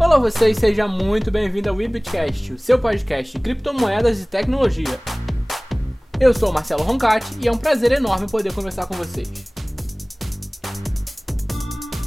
Olá vocês, seja muito bem-vindo ao Webcast, o seu podcast de criptomoedas e tecnologia. Eu sou Marcelo Roncati e é um prazer enorme poder conversar com vocês.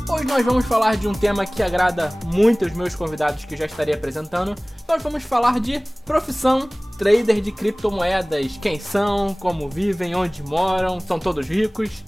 Hoje nós vamos falar de um tema que agrada muito os meus convidados que já estarei apresentando. Nós vamos falar de profissão trader de criptomoedas. Quem são, como vivem, onde moram, são todos ricos.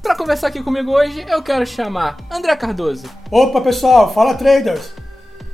Para conversar aqui comigo hoje, eu quero chamar André Cardoso. Opa, pessoal, fala traders.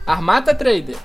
Armata Trader.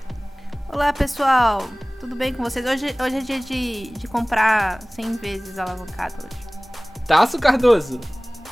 Olá, pessoal. Tudo bem com vocês? Hoje, hoje é dia de, de comprar 100 vezes alavancado hoje. Tasso Cardoso.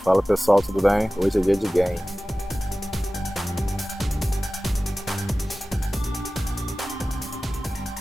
Fala, pessoal, tudo bem? Hoje é dia de gain.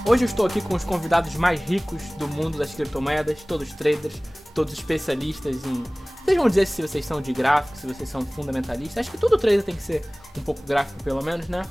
Hoje eu estou aqui com os convidados mais ricos do mundo das criptomoedas, todos traders, todos especialistas em vocês vão dizer se vocês são de gráfico, se vocês são fundamentalistas. Acho que todo trader tem que ser um pouco gráfico, pelo menos, né?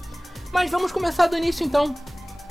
Mas vamos começar do início então.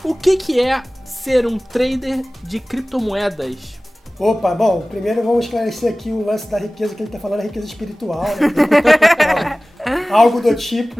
O que, que é ser um trader de criptomoedas? Opa, bom, primeiro vamos esclarecer aqui o lance da riqueza que ele está falando, a riqueza espiritual, né? Algo do tipo.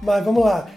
Mas vamos lá.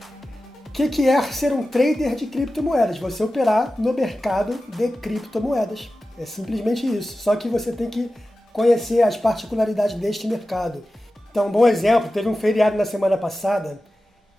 O que, que é ser um trader de criptomoedas? Você operar no mercado de criptomoedas. É simplesmente isso. Só que você tem que conhecer as particularidades deste mercado. Então, um bom exemplo, teve um feriado na semana passada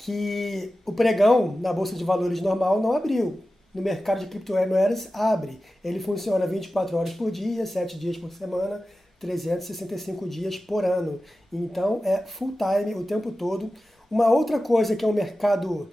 que o pregão na bolsa de valores normal não abriu. No mercado de criptomoedas abre. Ele funciona 24 horas por dia, 7 dias por semana, 365 dias por ano. Então é full time o tempo todo. Uma outra coisa que é um mercado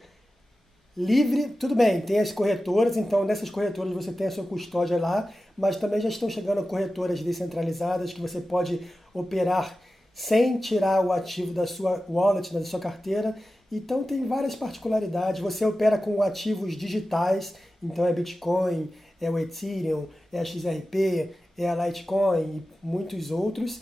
livre, tudo bem, tem as corretoras, então nessas corretoras você tem a sua custódia lá, mas também já estão chegando corretoras descentralizadas que você pode operar sem tirar o ativo da sua wallet, da sua carteira. Então tem várias particularidades. Você opera com ativos digitais, então é Bitcoin, é o Ethereum, é a XRP, é a Litecoin e muitos outros.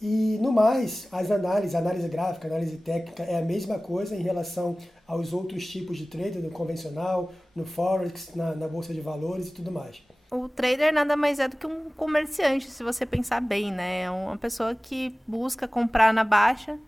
E no mais, as análises, análise gráfica, análise técnica é a mesma coisa em relação aos outros tipos de trader, no convencional, no Forex, na, na Bolsa de Valores e tudo mais. O trader nada mais é do que um comerciante, se você pensar bem, né? É uma pessoa que busca comprar na baixa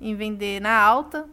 e vender na alta.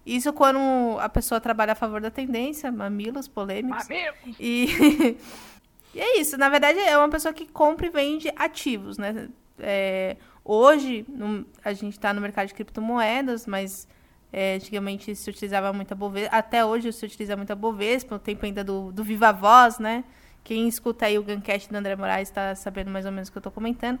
Isso quando a pessoa trabalha a favor da tendência, mamilos polêmicos. Mamilos! E, e é isso. Na verdade, é uma pessoa que compra e vende ativos, né? É, Hoje, no, a gente está no mercado de criptomoedas, mas é, antigamente se utilizava muito a Bovespa. Até hoje se utiliza muito a Bovespa, o tempo ainda do, do Viva Voz, né? Quem escuta aí o Guncast do André Moraes está sabendo mais ou menos o que eu estou comentando.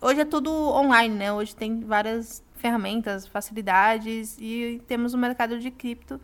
Hoje é tudo online, né? Hoje tem várias ferramentas, facilidades e temos um mercado de cripto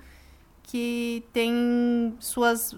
que tem suas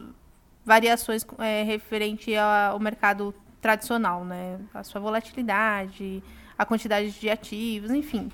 variações é, referente ao mercado tradicional, né? A sua volatilidade, a quantidade de ativos, enfim.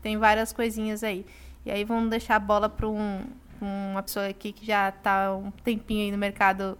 Tem várias coisinhas aí. E aí vamos deixar a bola para um, uma pessoa aqui que já está um tempinho aí no mercado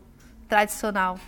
tradicional.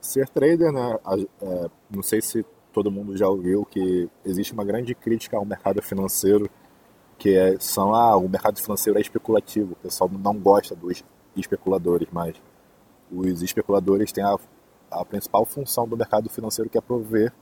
Ser trader, né? É, não sei se todo mundo já ouviu que existe uma grande crítica ao mercado financeiro, que é, são ah, o mercado financeiro é especulativo. O pessoal não gosta dos especuladores, mas os especuladores têm a, a principal função do mercado financeiro que é prover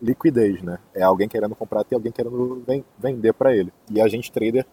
liquidez, né? É alguém querendo comprar e alguém querendo vender para ele. E a gente, trader,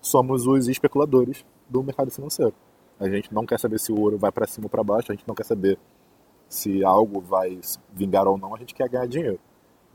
somos os especuladores do mercado financeiro. A gente não quer saber se o ouro vai para cima ou para baixo, a gente não quer saber se algo vai vingar ou não, a gente quer ganhar dinheiro,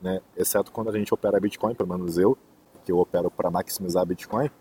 né? Exceto quando a gente opera Bitcoin, pelo menos eu, que eu opero para maximizar Bitcoin,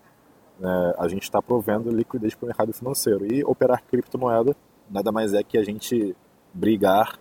né? a gente está provendo liquidez para o mercado financeiro. E operar criptomoeda nada mais é que a gente brigar,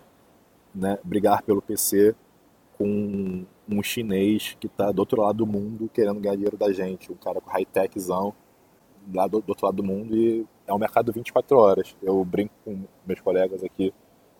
né? Brigar pelo PC com um chinês que está do outro lado do mundo querendo ganhar dinheiro da gente, um cara com high-techzão lá do, do, outro lado do mundo e é um mercado 24 horas. Eu brinco com meus colegas aqui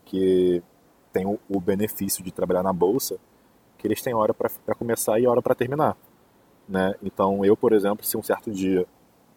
que tem o, o benefício de trabalhar na bolsa, que eles têm hora para começar e hora para terminar. Né? Então, eu, por exemplo, se um certo dia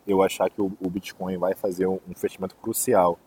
eu achar que o, o Bitcoin vai fazer um, um fechamento crucial,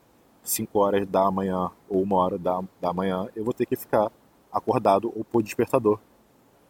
5 horas da manhã ou 1 hora da, da manhã, eu vou ter que ficar acordado ou por despertador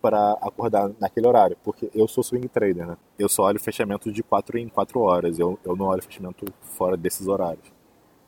para acordar naquele horário, porque eu sou swing trader, né? Eu só olho fechamento de 4 em 4 horas, eu, eu não olho fechamento fora desses horários.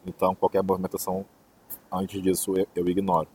Então, qualquer movimentação antes disso eu, eu ignoro.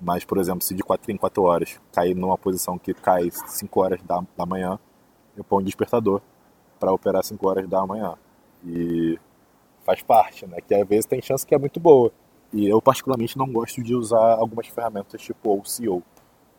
Mas, por exemplo, se de 4 em 4 horas cair numa posição que cai 5 horas da, da manhã, eu ponho despertador para operar 5 horas da manhã. E faz parte, né? Que às vezes tem chance que é muito boa. E eu particularmente não gosto de usar algumas ferramentas tipo OCO.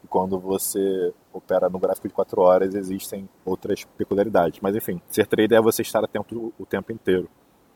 E quando você opera no gráfico de 4 horas, existem outras peculiaridades. Mas enfim, ser trader é você estar atento o tempo inteiro.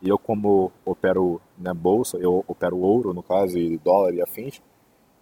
E eu, como opero na bolsa, eu opero ouro, no caso, e dólar e afins,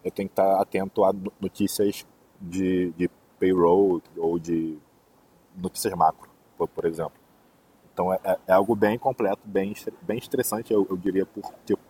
eu tenho que estar atento a notícias de, de payroll ou de notícias macro, por, por exemplo. Então é, é, é, algo bem completo, bem, bem estressante, eu, eu diria, por, tipo,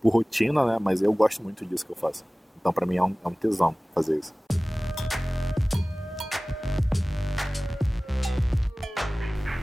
por rotina, né? Mas eu gosto muito disso que eu faço. Então para mim é um, é um tesão fazer isso.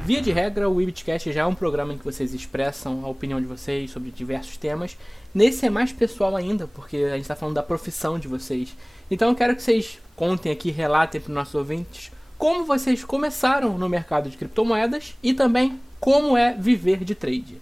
Via de regra, o Ibitcast já é um programa em que vocês expressam a opinião de vocês sobre diversos temas. Nesse é mais pessoal ainda, porque a gente está falando da profissão de vocês. Então eu quero que vocês contem aqui, relatem para os nossos ouvintes como vocês começaram no mercado de criptomoedas e também como é viver de trade.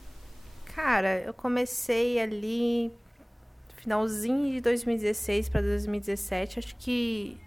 Cara, eu comecei ali finalzinho de 2016 para 2017. Acho que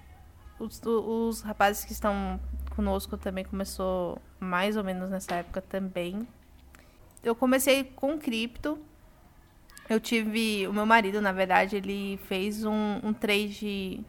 os, os rapazes que estão conosco também começou mais ou menos nessa época também. Eu comecei com cripto. Eu tive. O meu marido, na verdade, ele fez um, um trade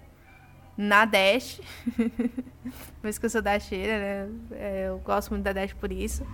na Dash. Por que eu sou dasheira, né? É, eu gosto muito da Dash por isso.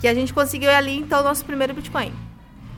Que a gente conseguiu ali, então, o nosso primeiro Bitcoin.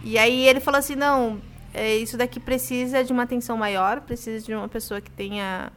E aí ele falou assim: não, é, isso daqui precisa de uma atenção maior, precisa de uma pessoa que tenha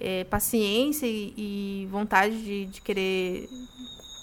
é, paciência e, e vontade de, de, querer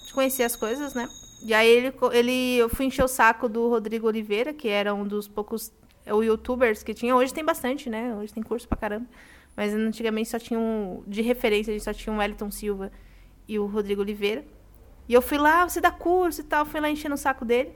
de conhecer as coisas, né? E aí ele, ele, eu fui encher o saco do Rodrigo Oliveira, que era um dos poucos o youtubers que tinha. Hoje tem bastante, né? Hoje tem curso pra caramba. Mas antigamente só tinha um, de referência, a gente só tinha o Wellington Silva e o Rodrigo Oliveira. E eu fui lá, você dá curso e tal, fui lá enchendo o saco dele.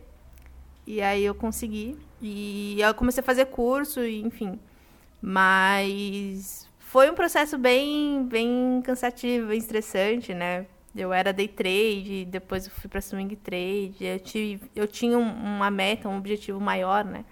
E aí eu consegui. E eu comecei a fazer curso, e, enfim. Mas foi um processo bem, bem cansativo, bem estressante, né? Eu era day trade, depois eu fui para swing trade. Eu, tive, eu tinha uma meta, um objetivo maior, né?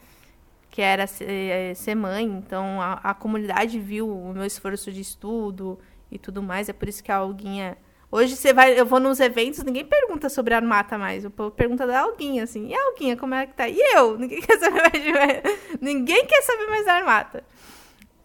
Que era ser, é, ser mãe. Então a, a, comunidade viu o meu esforço de estudo e tudo mais. É por isso que a Alguinha. Hoje você vai, eu vou nos eventos, ninguém pergunta sobre a Armata mais. O povo pergunta da Alguinha, assim. E a Alguinha, como é que tá? E eu? Ninguém quer saber mais de... Ninguém quer saber mais da Armata.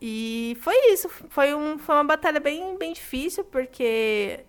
E foi isso. Foi, um, foi uma batalha bem, bem difícil, porque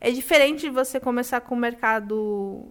é diferente de você começar com o mercado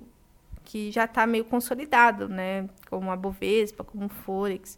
que já está meio consolidado, né? Como a Bovespa, como o Forex.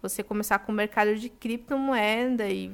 Você começar com o mercado de criptomoeda e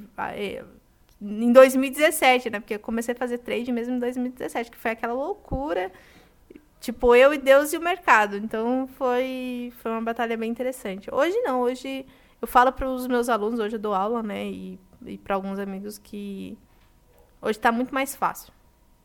em 2017, né? Porque eu comecei a fazer trade mesmo em 2017, que foi aquela loucura. Tipo, eu e Deus e o mercado. Então foi, foi uma batalha bem interessante. Hoje não, hoje eu falo para os meus alunos, hoje eu dou aula, né? E, e para alguns amigos que hoje está muito mais fácil.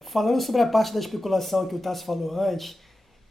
Falando sobre a parte da especulação que o Tassi falou antes,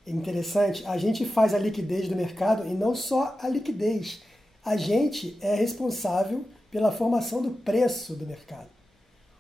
é interessante, a gente faz a liquidez do mercado e não só a liquidez. A gente é responsável pela formação do preço do mercado.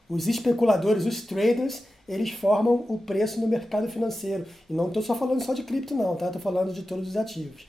Os especuladores, os traders, eles formam o preço no mercado financeiro. E não estou só falando só de cripto, não, tá? Estou falando de todos os ativos.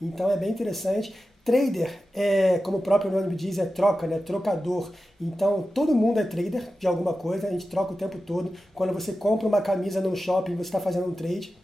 Então é bem interessante. Trader, é, como o próprio nome diz, é troca, né? trocador. Então, todo mundo é trader de alguma coisa, a gente troca o tempo todo. Quando você compra uma camisa no shopping, você está fazendo um trade.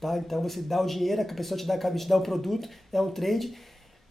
Tá? Então, você dá o dinheiro, a pessoa te dá a camisa, te dá o produto, é um trade.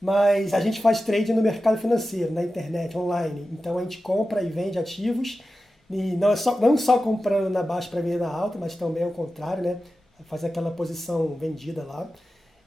Mas a gente faz trade no mercado financeiro, na internet, online. Então, a gente compra e vende ativos. E não, é só, não só comprando na baixa para vender na alta, mas também ao contrário, né? Faz aquela posição vendida lá.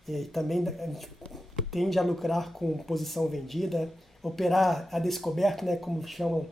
E também tende a lucrar com posição vendida, operar a descoberto, né, como chamam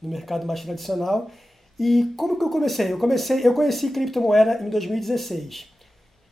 no mercado mais tradicional. E como que eu comecei? Eu comecei, eu conheci criptomoeda em 2016.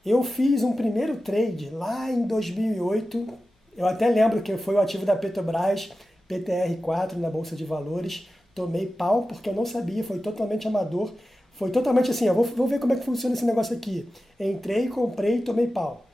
Eu fiz um primeiro trade lá em 2008. Eu até lembro que foi o ativo da Petrobras, PTR4 na bolsa de valores. Tomei pau porque eu não sabia, foi totalmente amador. Foi totalmente assim, ó, vou, vou ver como é que funciona esse negócio aqui. Entrei, comprei, tomei pau.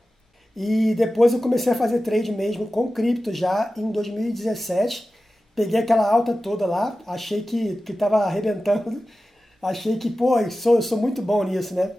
E depois eu comecei a fazer trade mesmo com cripto já em 2017. Peguei aquela alta toda lá, achei que, que tava arrebentando. Achei que, pô, eu sou, eu sou muito bom nisso, né?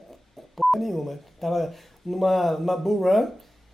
Porra nenhuma. Tava numa, numa bull run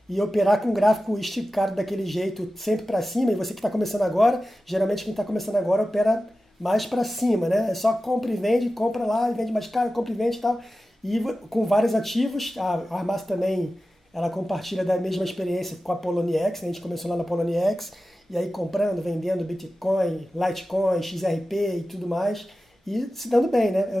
e operar com gráfico esticado daquele jeito, sempre para cima. E você que está começando agora, geralmente quem está começando agora opera mais para cima, né? É só compra e vende, compra lá e vende mais caro, compra e vende e tal. e com vários ativos. A Armas também ela compartilha da mesma experiência com a Poloniex, né? a gente começou lá na Poloniex, e aí comprando, vendendo Bitcoin, Litecoin, XRP e tudo mais, e se dando bem, né? Eu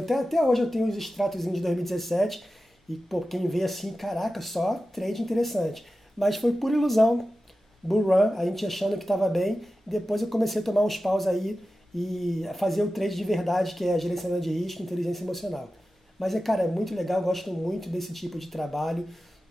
até, até hoje eu tenho os extratos de 2017, e pô, quem vê assim, caraca, só trade interessante. Mas foi por ilusão, bull run, a gente achando que estava bem, depois eu comecei a tomar uns paus aí e fazer o trade de verdade, que é a gerenciamento de risco inteligência emocional. Mas é, cara, é muito legal, gosto muito desse tipo de trabalho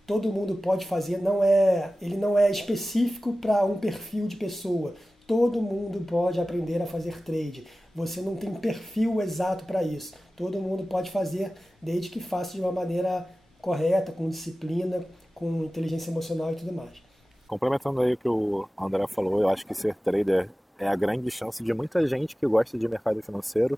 todo mundo pode fazer, não é, ele não é específico para um perfil de pessoa. Todo mundo pode aprender a fazer trade. Você não tem perfil exato para isso. Todo mundo pode fazer, desde que faça de uma maneira correta, com disciplina, com inteligência emocional e tudo mais. Complementando aí o que o André falou, eu acho que ser trader é a grande chance de muita gente que gosta de mercado financeiro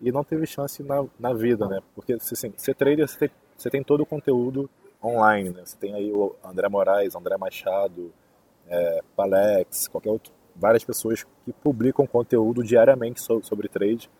e não teve chance na, na vida, né? Porque assim, ser trader, você tem, você tem todo o conteúdo online. Né? Você tem aí o André Moraes, André Machado, é, Palex, qualquer outro, várias pessoas que publicam conteúdo diariamente sobre, sobre trade.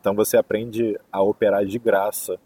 Então você aprende a operar de graça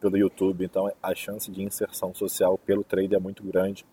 pelo YouTube. Então a chance de inserção social pelo trade é muito grande.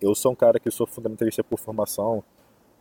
Eu sou um cara que sou fundamentalista por formação,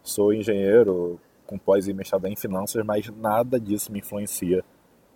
sou engenheiro com pós e mestrado em finanças, mas nada disso me influencia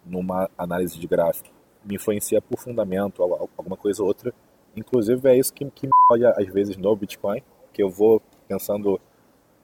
numa análise de gráfico. Me influencia por fundamento, alguma coisa ou outra, Inclusive é isso que, que me olha às vezes no Bitcoin, que eu vou pensando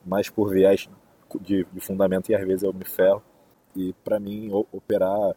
mais por viés de, de fundamento e às vezes eu me ferro. E para mim operar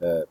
é,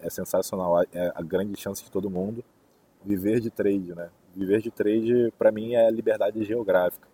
é, sensacional, é a grande chance de todo mundo. Viver de trade, né? Viver de trade para mim é liberdade geográfica.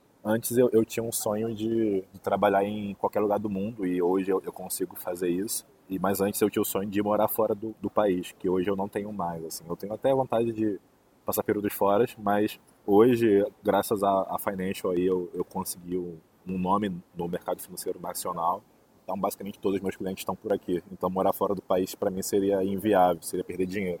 Antes eu, eu tinha um sonho de, de, trabalhar em qualquer lugar do mundo e hoje eu, eu consigo fazer isso. E mas antes eu tinha o sonho de morar fora do, do país, que hoje eu não tenho mais. Assim, eu tenho até vontade de passar períodos fora, mas hoje, graças a, a Financial aí, eu, eu consegui um, um nome no mercado financeiro nacional. Então, basicamente, todos os meus clientes estão por aqui. Então, morar fora do país para mim seria inviável, seria perder dinheiro.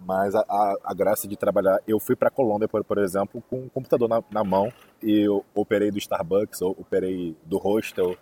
Mas a, a, a graça de trabalhar, eu fui para Colômbia, por, por exemplo, com um computador na, na mão e eu operei do Starbucks, operei do hostel.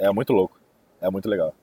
É muito louco, é muito legal.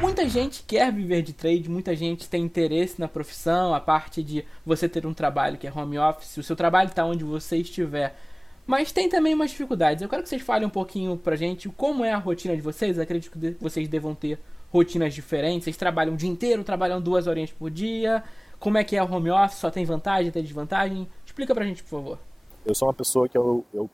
Muita gente quer viver de trade, muita gente tem interesse na profissão, a parte de você ter um trabalho que é home office, o seu trabalho está onde você estiver. Mas tem também umas dificuldades. Eu quero que vocês falem um pouquinho pra gente como é a rotina de vocês. Eu acredito que vocês devam ter rotinas diferentes. Vocês trabalham o dia inteiro, trabalham duas horinhas por dia. Como é que é o home office? Só tem vantagem, tem desvantagem? Explica pra gente, por favor. Eu sou uma pessoa que eu, eu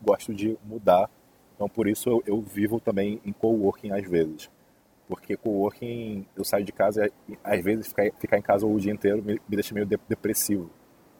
gosto de mudar. Então, por isso, eu, eu vivo também em coworking às vezes porque coworking eu saio de casa e às vezes ficar, ficar em casa o dia inteiro me, me deixa meio de, depressivo.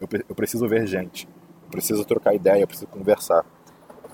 Eu, eu, preciso ver gente, eu preciso trocar ideia, eu preciso conversar.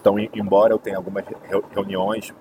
Então, embora eu tenha algumas reuniões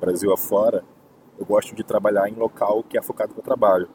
Brasil afora, eu gosto de trabalhar em local que é focado no trabalho.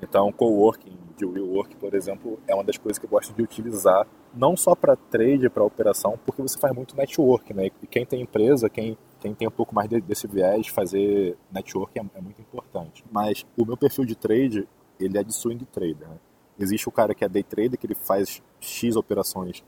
Então, coworking de WeWork, por exemplo, é uma das coisas que eu gosto de utilizar, não só para trade, para operação, porque você faz muito network, né? E quem tem empresa, quem quem tem um pouco mais de, desse viés, fazer network é, é, muito importante. Mas o meu perfil de trade, ele é de swing trader. Né? Existe o cara que é day trader, que ele faz X operações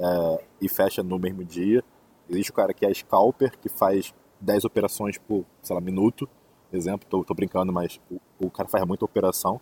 é, e fecha no mesmo dia. Existe o cara que é scalper, que faz 10 operações por, sei lá, minuto. Exemplo, tô, tô brincando, mas o, o cara faz muita operação.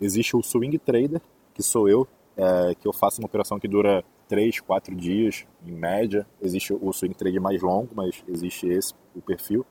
Existe o swing trader, que sou eu, é, que eu faço uma operação que dura 3, 4 dias, em média. Existe o swing trade mais longo, mas existe esse, o perfil.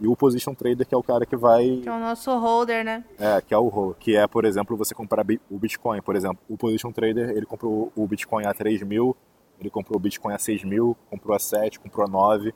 E o position trader, que é o cara que vai. Que é o nosso holder, né? É, que é o holder. Que é, por exemplo, você comprar o Bitcoin. Por exemplo, o position trader, ele comprou o Bitcoin a 3 mil, ele comprou o Bitcoin a 6 mil, comprou a 7, comprou a 9,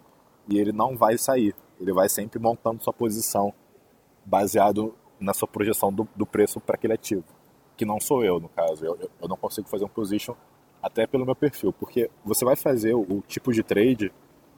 e ele não vai sair. Ele vai sempre montando sua posição baseado na sua projeção do, do preço para aquele ativo. Que não sou eu, no caso. Eu, eu não consigo fazer um position até pelo meu perfil, porque você vai fazer o, tipo de trade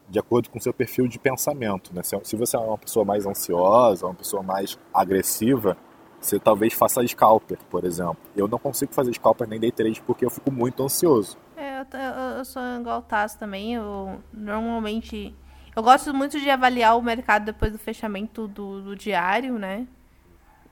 de acordo com o seu perfil de pensamento. Né? Se, se você é uma pessoa mais ansiosa, uma pessoa mais agressiva, você talvez faça scalper, por exemplo. Eu não consigo fazer scalper nem day trade porque eu fico muito ansioso. É, eu, eu, eu sou igual o Tasso também. Eu normalmente. Eu gosto muito de avaliar o mercado depois do fechamento do, do diário, né?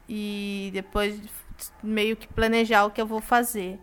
E depois meio que planejar o que eu vou fazer.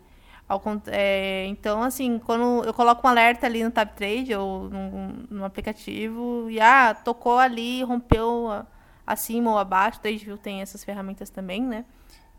Ao, é, então, assim, quando eu coloco um alerta ali no Tab Trade ou no, aplicativo, e ah, tocou ali, rompeu acima ou abaixo. O TradeView tem essas ferramentas também, né?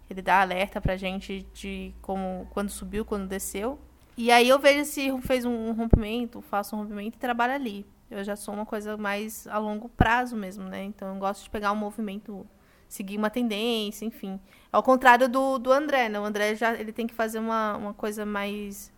Ele dá alerta pra gente de como quando subiu, quando desceu. E aí eu vejo se fez um rompimento, faço um rompimento e trabalho ali. Eu já sou uma coisa mais a longo prazo mesmo, né? Então eu gosto de pegar um movimento, seguir uma tendência, enfim. Ao contrário do, do André, né? O André já ele tem que fazer uma, uma coisa mais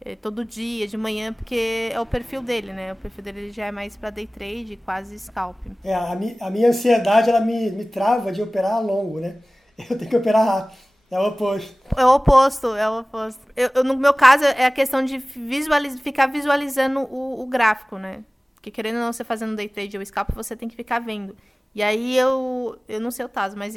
é, todo dia, de manhã, porque é o perfil dele, né? O perfil dele já é mais para day trade, quase scalp. É, a, mi, a minha ansiedade, ela me, me trava de operar a longo, né? Eu tenho que operar rápido. É o oposto. É o oposto, é o oposto. Eu, eu no meu caso, é a questão de visualiz, ficar visualizando o, o, gráfico, né? Porque querendo ou não, você fazendo day trade ou scalp, você tem que ficar vendo. E aí eu, eu não sei o Taso, mas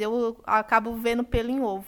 eu acabo vendo pelo em ovo.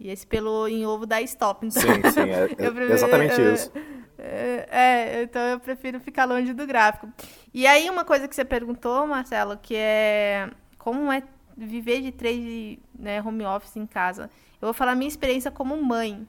E esse pelo em ovo dá stop. Então sim, sim, é, é exatamente isso. É, é, então eu prefiro ficar longe do gráfico. E aí uma coisa que você perguntou, Marcelo, que é como é viver de trade, né, home office em casa. Eu vou falar minha experiência como mãe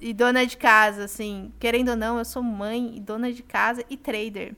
e dona de casa, assim, querendo ou não, eu sou mãe e dona de casa e trader.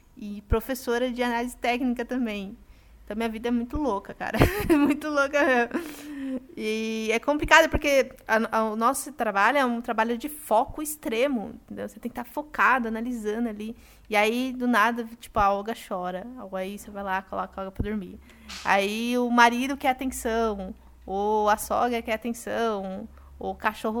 E professora de análise técnica também. Então minha vida é muito louca, cara. muito louca mesmo. E é complicado porque a, a, o nosso trabalho é um trabalho de foco extremo. Entendeu? Você tem que estar focado, analisando ali. E aí, do nada, tipo, a Olga chora. Aí você vai lá, coloca a Olga pra dormir. Aí o marido quer atenção. Ou a sogra quer atenção. Ou o cachorro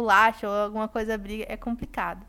late, ou alguma coisa briga. É complicado.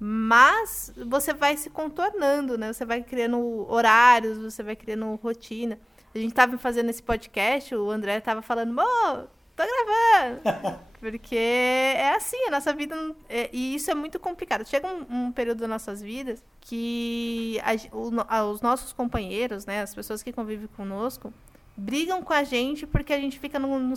Mas você vai se contornando, né? Você vai criando horários, você vai criando rotina. A gente tava fazendo esse podcast, o André tava falando, Mô, tô gravando. Porque é assim, a nossa vida. É, e isso é muito complicado. Chega um, um período das nossas vidas que a, o, a, os nossos companheiros, né, as pessoas que convivem conosco, brigam com a gente porque a gente fica no, no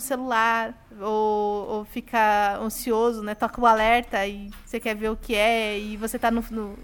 celular ou, ou, fica ansioso, né? Toca o alerta e você quer ver o que é e você tá no, no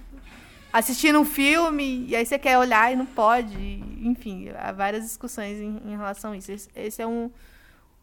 assistindo um filme e aí você quer olhar e não pode. Enfim, há várias discussões em, em relação a isso. Esse, esse, é um,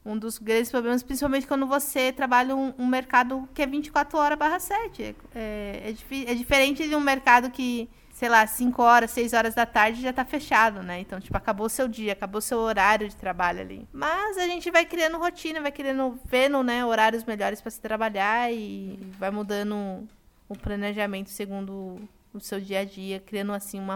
um dos grandes problemas, principalmente quando você trabalha um, um mercado que é 24 horas barra 7. É, é, é, é, diferente de um mercado que, sei lá, 5 horas, 6 horas da tarde já está fechado, né? Então, tipo, acabou seu dia, acabou seu horário de trabalho ali. Mas a gente vai criando rotina, vai querendo, vendo, né, horários melhores para se trabalhar e vai mudando o planejamento segundo no seu dia a dia, criando assim uma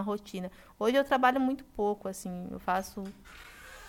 rotina. Hoje eu trabalho muito pouco, assim, eu faço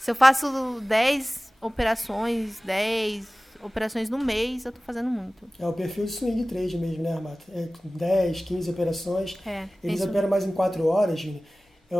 se eu faço 10 operações, 10 operações no mês, eu tô fazendo muito. É o perfil de swing trade mesmo, né, Armata? É 10, 15 operações. É, Eles isso... operam mais em 4 horas, Gini.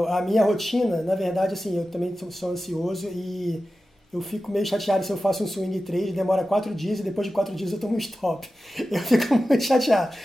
a minha rotina, na verdade, assim, eu também sou ansioso e eu fico meio chateado se eu faço um swing trade, demora quatro dias e depois de quatro dias eu tomo um stop. Eu fico muito chateado.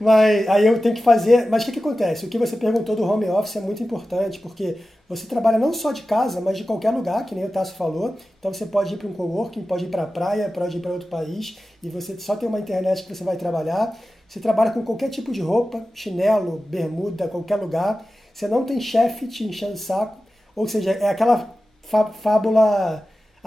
Mas aí eu tenho que fazer. Mas o que, que acontece? O que você perguntou do home office é muito importante, porque você trabalha não só de casa, mas de qualquer lugar, que nem o Tasso falou. Então você pode ir para um coworking, pode ir para a praia, pode ir para outro país, e você só tem uma internet que você vai trabalhar. Você trabalha com qualquer tipo de roupa, chinelo, bermuda, qualquer lugar. Você não tem chefe te enchendo o saco. Ou seja, é aquela fábula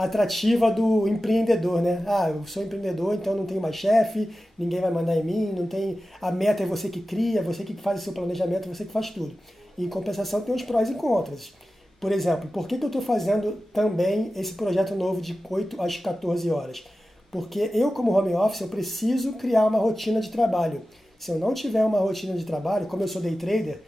atrativa do empreendedor, né? Ah, eu sou empreendedor, então não tenho mais chefe, ninguém vai mandar em mim, não tem a meta é você que cria, você que faz o seu planejamento, você que faz tudo. E em compensação tem os prós e contras. Por exemplo, por que, que eu estou fazendo também esse projeto novo de 8 às 14 horas? Porque eu, como home office, eu preciso criar uma rotina de trabalho. Se eu não tiver uma rotina de trabalho, como eu sou day trader,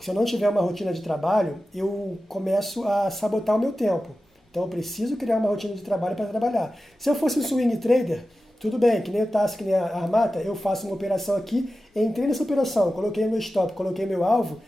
se eu não tiver uma rotina de trabalho, eu começo a sabotar o meu tempo. Então eu preciso criar uma rotina de trabalho para trabalhar. Se eu fosse um swing trader, tudo bem, que nem o Tassi, que nem a Armata, eu faço uma operação aqui, entrei nessa operação, coloquei meu stop, coloquei meu alvo,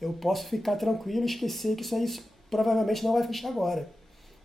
eu posso ficar tranquilo e esquecer que isso aí provavelmente não vai fechar agora.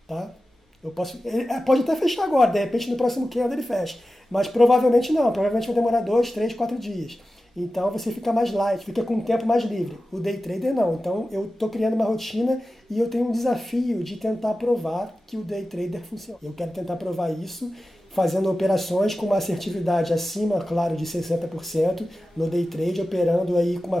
Tá? Eu posso, é, pode até fechar agora, de repente no próximo candle ele fecha. Mas provavelmente não, provavelmente vai demorar dois, três, quatro dias. Então você fica mais light, fica com um tempo mais livre. O day trader não. Então eu estou criando uma rotina e eu tenho um desafio de tentar provar que o day trader funciona. Eu quero tentar provar isso fazendo operações com uma assertividade acima, claro, de 60% no day trade, operando aí com uma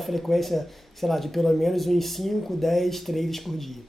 frequência, sei lá, de pelo menos uns 5, 10 trades por dia.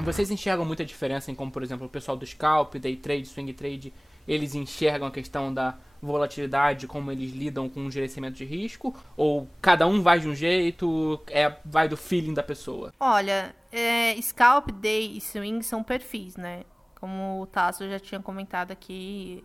Vocês enxergam muita diferença em como, por exemplo, o pessoal do scalp, day trade, swing trade eles enxergam a questão da volatilidade, como eles lidam com o gerenciamento de risco? Ou cada um vai de um jeito, é, vai do feeling da pessoa? Olha, é, Scalp, Day e Swing são perfis, né? Como o Tasso já tinha comentado aqui,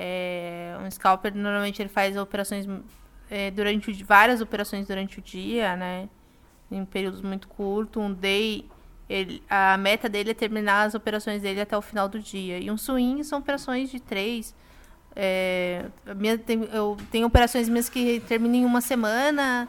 é, um scalper normalmente ele faz operações é, durante várias operações durante o dia, né? Em períodos muito curtos. Um day, ele, a meta dele é terminar as operações dele até o final do dia. E um swing são operações de três. É, minha, tem, eu tenho operações minhas que terminam em uma semana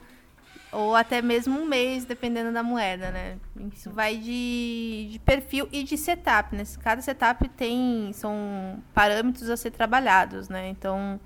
ou até mesmo um mês, dependendo da moeda, né? Isso vai de, de perfil e de setup, né? Cada setup tem são parâmetros a ser trabalhados, né? Então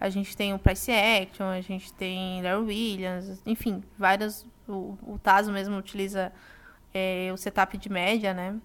a gente tem o price action, a gente tem Larry Williams, enfim, vários. O, o Taso mesmo utiliza é, o setup de média, né?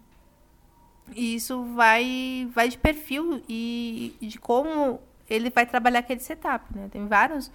E isso vai, vai de perfil e, de como ele vai trabalhar aquele setup, né? Tem vários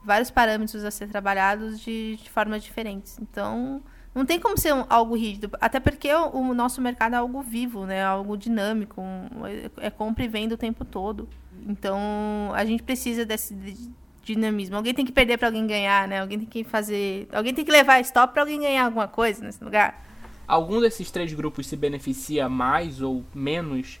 vários parâmetros a ser trabalhados de, de formas diferentes. Então, não tem como ser um, algo rígido, até porque o, o, nosso mercado é algo vivo, né? Algo dinâmico, um, é, é compra e venda o tempo todo. Então, a gente precisa desse de, dinamismo. Alguém tem que perder para alguém ganhar, né? Alguém tem que fazer, alguém tem que levar stop para alguém ganhar alguma coisa nesse lugar. Algum desses três grupos se beneficia mais ou menos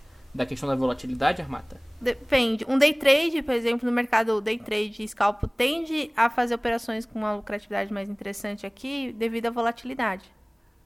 da questão da volatilidade, Armata? Depende. Um day trade, por exemplo, no mercado day trade scalpo tende a fazer operações com uma lucratividade mais interessante aqui devido à volatilidade,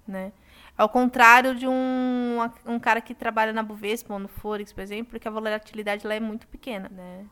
né? Ao contrário de um, um cara que trabalha na Bovespa ou no Forex, por exemplo, porque a volatilidade lá é muito pequena, né?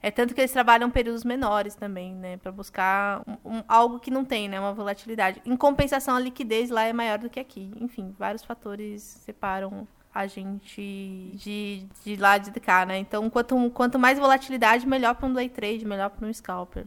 É tanto que eles trabalham períodos menores também, né? Para buscar um, um, algo que não tem, né? Uma volatilidade. Em compensação, a liquidez lá é maior do que aqui. Enfim, vários fatores separam a gente de, de lá de cá, né? Então, quanto, quanto mais volatilidade, melhor para um day trade, melhor para um scalper.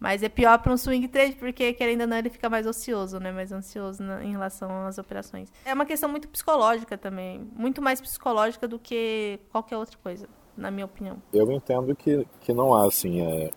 Mas é pior para um swing trade, porque querendo ou não, ele fica mais ocioso, né? Mais ansioso na, em relação às operações. É uma questão muito psicológica também. Muito mais psicológica do que qualquer outra coisa, na minha opinião. Eu entendo que, que não há, assim, é...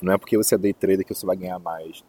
não é porque você é day trader que você vai ganhar mais.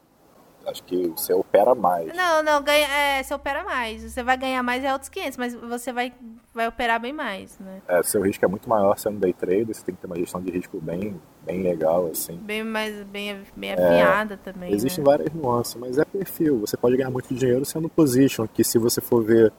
Acho que você opera mais. Não, não, ganha, é, você opera mais. Você vai ganhar mais é outros 500, mas você vai, vai operar bem mais, né? É, seu risco é muito maior sendo day trader, você tem que ter uma gestão de risco bem, bem legal, assim. Bem mais, bem, bem afiada é, também, Existem né? várias nuances, mas é perfil. Você pode ganhar muito dinheiro sendo position, que se você for ver,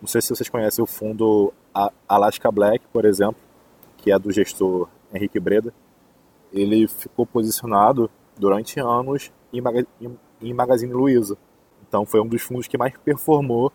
não sei se vocês conhecem o fundo Alaska Black, por exemplo, que é do gestor Henrique Breda, ele ficou posicionado durante anos em, em Magazine Luiza. Então foi um dos fundos que mais performou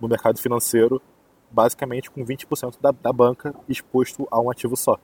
no mercado financeiro, basicamente com 20% da, da banca exposto a um ativo só.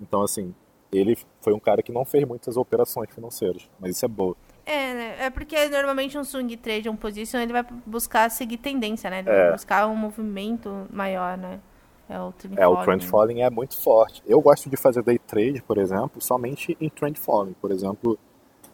Então, assim, ele foi um cara que não fez muitas operações financeiras, mas isso é boa. É, né? é porque normalmente um swing trade, um position, ele vai buscar seguir tendência, né? Ele é. vai buscar um movimento maior, né? É o trend é, o trend following é muito forte. Eu gosto de fazer day trade, por exemplo, somente em trend following. Por exemplo,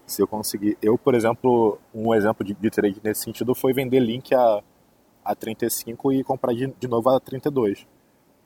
se eu conseguir. Eu, por exemplo, um exemplo de, de trade nesse sentido foi vender link a, a 35 e comprar de, de novo a 32.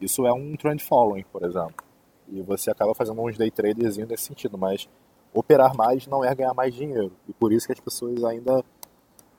Isso é um trend following, por exemplo. E você acaba fazendo uns day traders nesse sentido, mas operar mais não é ganhar mais dinheiro. E por isso que as pessoas ainda,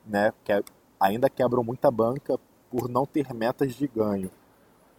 né, que, ainda quebram muita banca por não ter metas de ganho.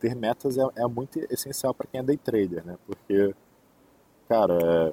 Ter metas é, é muito essencial para quem é day trader, né? Porque, cara, é,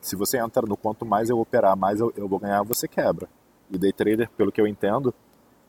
se você entra no quanto mais eu operar, mais eu, eu vou ganhar, você quebra. E day trader, pelo que eu entendo,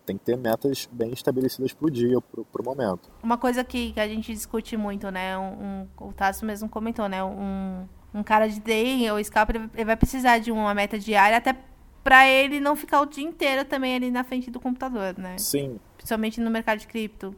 tem que ter metas bem estabelecidas para o dia, para o momento. Uma coisa que, que, a gente discute muito, né? Um, um, o Tasso mesmo comentou, né? Um, um cara de day ou scalper, ele vai precisar de uma meta diária até para ele não ficar o dia inteiro também ali na frente do computador, né? Sim. Principalmente no mercado de cripto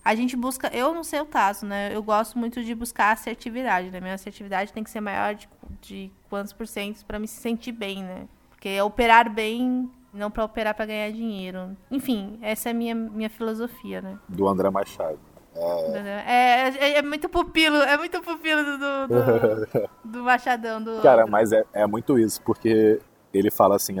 a gente busca, eu não sei o caso, né? Eu gosto muito de buscar assertividade, né? Minha assertividade tem que ser maior de, de quantos por cento para me sentir bem, né? Porque é operar bem, não para operar para ganhar dinheiro. Enfim, essa é a minha, minha filosofia, né? Do André Machado. É... É, é, é, muito pupilo, é muito pupilo do, do, do Machadão. Do... Cara, mas é, é muito isso, porque ele fala assim,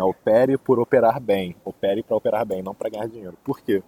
opere por operar bem, opere para operar bem, não para ganhar dinheiro. Por quê?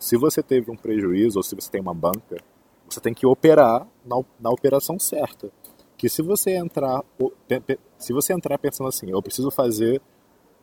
Se você teve um prejuízo ou se você tem uma banca, você tem que operar na, na operação certa. Que se você entrar se você entrar pensando assim, eu preciso fazer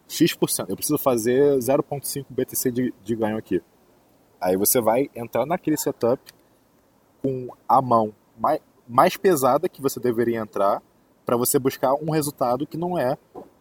X%, eu preciso fazer 0.5 BTC de, de ganho aqui. Aí você vai entrar naquele setup com a mão mais, mais pesada que você deveria entrar para você buscar um resultado que não é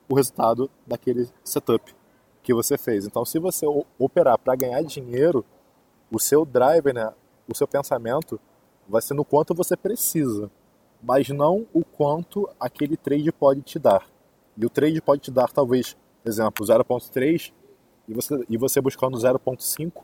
o resultado daquele setup que você fez. Então, se você operar para ganhar dinheiro, o seu driver, né, o seu pensamento vai ser no quanto você precisa, mas não o quanto aquele trade pode te dar. E o trade pode te dar, talvez, exemplo, 0.3 e você, e você buscando 0.5,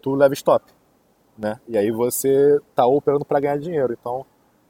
tu leva stop. Né? E aí você está operando para ganhar dinheiro. Então,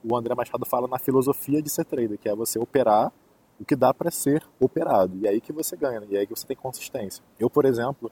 o André Machado fala na filosofia de ser trader, que é você operar o que dá para ser operado. E aí que você ganha, e aí que você tem consistência. Eu, por exemplo,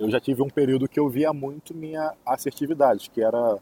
eu já tive um período que eu via muito minha assertividade, que era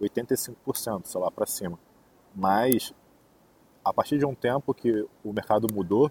85%, sei lá, para cima. Mas a partir de um tempo que o mercado mudou,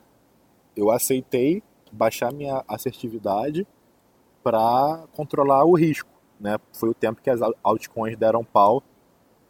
eu aceitei baixar minha assertividade para controlar o risco, né? Foi o tempo que as altcoins deram pau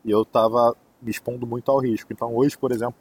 e eu estava me expondo muito ao risco. Então hoje, por exemplo,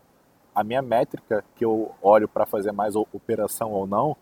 a minha métrica que eu olho para fazer mais operação ou não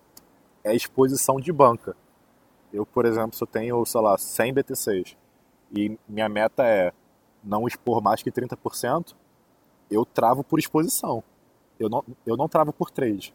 é exposição de banca. Eu, por exemplo, eu tenho, sei lá, 100 BTCs e minha meta é não expor mais que 30%, eu travo por exposição. Eu não, eu não travo por trade.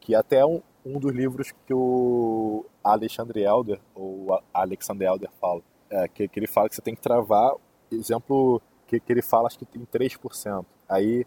Que até é um, um dos livros que o Alexandre Elder, ou Alexander Elder fala, é, que, que ele fala que você tem que travar, exemplo, que, que ele fala, acho que tem 3%. Aí,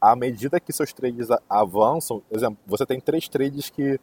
à, medida que seus trades avançam, exemplo, você tem três trades que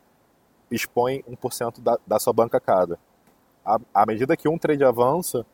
expõem 1% da, da sua banca cada. À, medida que um trade avança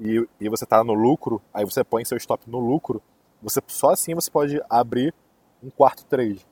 e, e você está no lucro, aí você põe seu stop no lucro, você só assim você pode abrir um quarto trade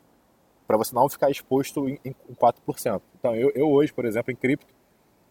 para você não ficar exposto em, em 4%. Então, eu, eu hoje, por exemplo, em cripto,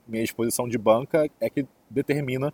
minha exposição de banca é que determina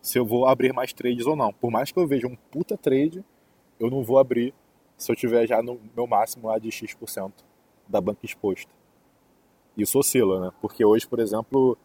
se eu vou abrir mais trades ou não. Por mais que eu veja um puta trade, eu não vou abrir se eu tiver já no meu máximo lá de X% da banca exposta. Isso oscila, né? Porque hoje, por exemplo,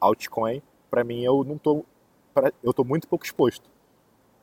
altcoin, para mim eu não tô pra, eu tô muito pouco exposto.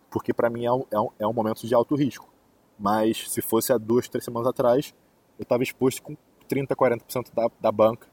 Porque para mim é um, é, um, é um momento de alto risco. Mas se fosse há duas, três semanas atrás, eu estava exposto com 30, 40% da, da banca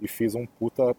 e fiz um puta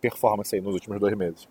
performance aí nos últimos dois meses.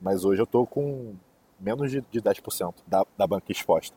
Mas hoje eu tô com menos de, de 10% da, da banca exposta.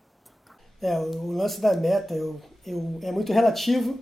É, o lance da meta eu, eu, é muito relativo.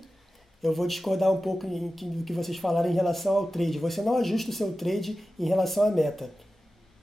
Eu vou discordar um pouco em, do que vocês falaram em relação ao trade. Você não ajusta o seu trade em relação à meta.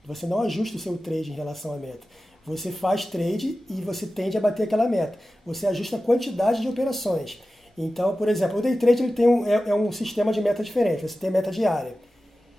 Você não ajusta o seu trade em relação à meta. Você faz trade e você tende a bater aquela meta. Você ajusta a quantidade de operações. Então, por exemplo, o day trade ele tem um, é, é um sistema de meta diferente. Você tem meta diária.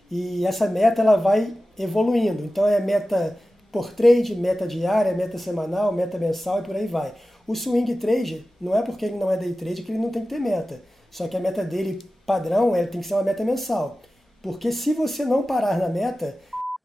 E essa meta ela vai evoluindo. Então é meta por trade, meta diária, meta semanal, meta mensal e por aí vai. O swing trade não é porque ele não é day trade que ele não tem que ter meta. Só que a meta dele padrão é, tem que ser uma meta mensal. Porque se você não parar na meta.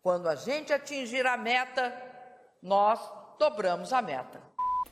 Quando a gente atingir a meta, nós dobramos a meta.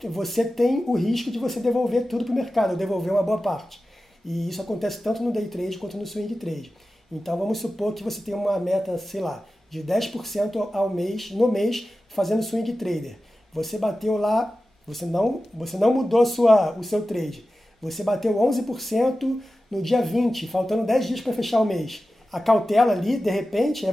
Você tem o risco de você devolver tudo para o mercado, ou devolver uma boa parte. E isso acontece tanto no day trade quanto no swing trade. Então vamos supor que você tem uma meta, sei lá, de 10% ao mês, no mês, fazendo swing trader. Você bateu lá, você não, você não mudou sua, o seu trade. Você bateu 11% no dia 20, faltando 10 dias para fechar o mês. A cautela ali, de repente, é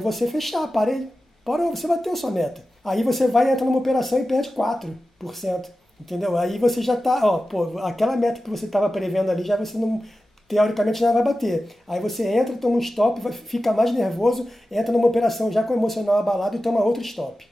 você fechar, parei. Parou, você bateu sua meta. Aí você vai entrar numa operação e perde 4%. Entendeu? Aí você já está, ó, pô, aquela meta que você estava prevendo ali, já você não teoricamente já vai bater. Aí você entra, toma um stop, fica mais nervoso, entra numa operação já com o emocional abalado e toma outro stop.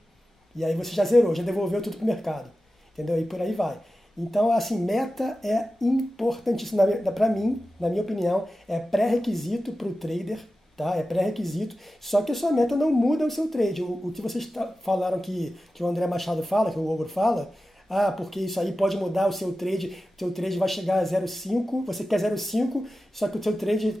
E aí você já zerou, já devolveu tudo para o mercado. Entendeu? E por aí vai. Então, assim, meta é importantíssimo para mim, na minha opinião, é pré-requisito para o trader, tá? É pré-requisito. Só que a sua meta não muda o seu trade. O, o que vocês falaram que, que o André Machado fala, que o Ogro fala, ah, porque isso aí pode mudar o seu trade, o seu trade vai chegar a 0,5, você quer 0,5, só que o seu trade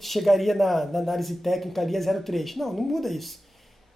chegaria na, na análise técnica ali a 0,3. Não, não muda isso.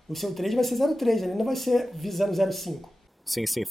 O seu trade vai ser 0,3, ele não vai ser visando 0,5. Sim, sim,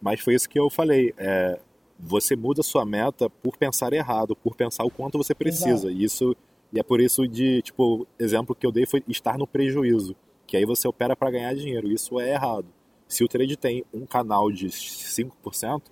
mas foi isso que eu falei. É, você muda sua meta por pensar errado, por pensar o quanto você precisa. E isso e é por isso de, tipo, exemplo que eu dei foi estar no prejuízo, que aí você opera para ganhar dinheiro. Isso é errado. Se o trade tem um canal de 5%,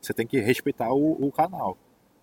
você tem que respeitar o, o canal.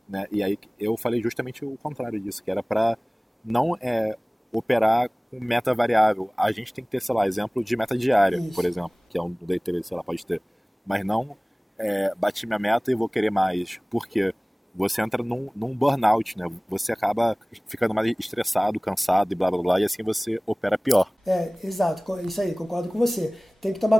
Né? E aí eu falei justamente o contrário disso, que era para não é, operar com meta variável. A gente tem que ter, sei lá, exemplo de meta diária, Isso. por exemplo, que é um day trade, sei lá, pode ter. Mas não é, bati minha meta e vou querer mais. Por quê? você entra num, num, burnout, né? Você acaba ficando mais estressado, cansado e blá blá blá, e assim você opera pior. É, exato, isso aí, concordo com você. Tem que tomar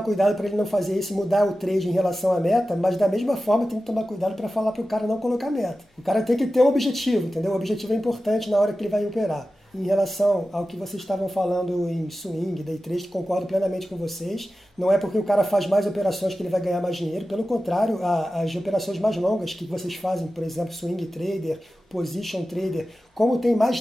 cuidado para ele não fazer isso, mudar o trade em relação à meta, mas da mesma forma tem que tomar cuidado para falar para o cara não colocar meta. O cara tem que ter um objetivo, entendeu? O objetivo é importante na hora que ele vai operar. Em relação ao que vocês estavam falando em swing, day trade, concordo plenamente com vocês. Não é porque o cara faz mais operações que ele vai ganhar mais dinheiro. Pelo contrário, as operações mais longas que vocês fazem, por exemplo, swing trader, position trader, como tem mais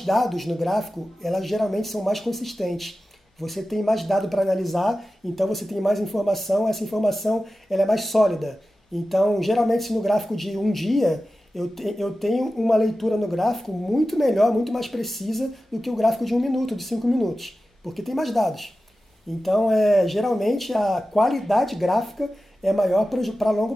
dados no gráfico, elas geralmente são mais consistentes. Você tem mais dado para analisar, então você tem mais informação. Essa informação ela é mais sólida. Então, geralmente, se no gráfico de um dia eu, te, eu tenho uma leitura no gráfico muito melhor, muito mais precisa do que o gráfico de um minuto, de cinco minutos, porque tem mais dados. Então, é, geralmente, a qualidade gráfica é maior para longo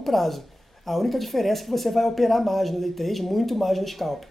prazo. A única diferença é que você vai operar mais no day trade, muito mais no scalp.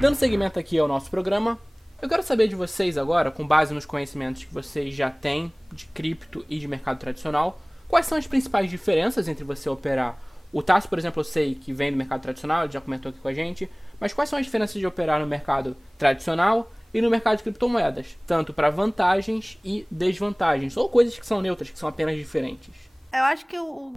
Dando seguimento aqui ao nosso programa, eu quero saber de vocês agora, com base nos conhecimentos que vocês já têm de cripto e de mercado tradicional, Quais são as principais diferenças entre você operar? O Tasso, por exemplo, eu sei que vem do mercado tradicional, ele já comentou aqui com a gente, mas quais são as diferenças de operar no mercado tradicional e no mercado de criptomoedas, tanto para vantagens e desvantagens, ou coisas que são neutras, que são apenas diferentes? Eu acho que o,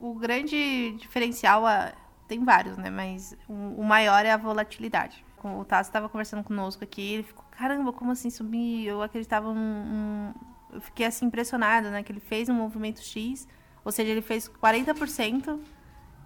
o grande diferencial é, tem vários, né? Mas o, maior é a volatilidade. O Tasso estava conversando conosco aqui, ele ficou, caramba, como assim subir? Eu acreditava num, eu fiquei assim impressionada, né? Que ele fez um movimento X ou seja, ele fez 40%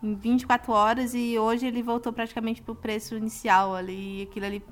em 24 horas e hoje ele voltou praticamente para o preço inicial ali. Aquilo ali,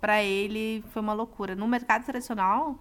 para ele, foi uma loucura. No mercado tradicional,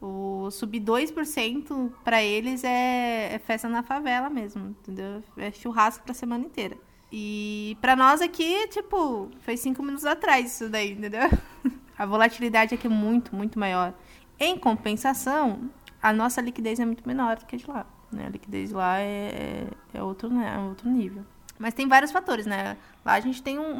o subir 2% para eles é, é, festa na favela mesmo, entendeu? É churrasco para semana inteira. E para nós aqui, tipo, foi cinco minutos atrás isso daí, entendeu? A volatilidade aqui é muito, muito maior. Em compensação, a nossa liquidez é muito menor do que a de lá. Né? A liquidez lá é, é, outro, né? é outro nível. Mas tem vários fatores, né? Lá a gente tem um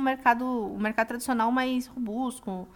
mercado, um mercado tradicional mais robusto,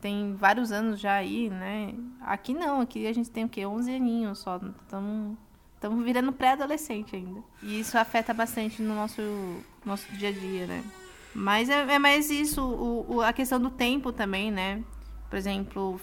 tem vários anos já aí, né? Aqui não, aqui a gente tem o quê? 11 aninhos só. Estamos estamos virando pré-adolescente ainda. E isso afeta bastante no nosso, nosso dia a dia, né? Mas é, é mais isso, o, o, a questão do tempo também, né? Por exemplo,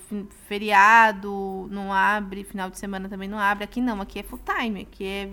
feriado não abre, final de semana também não abre. Aqui não, aqui é full time, aqui é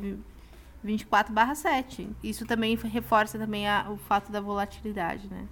24 barra 7. Isso também reforça também a, o fato da volatilidade, né?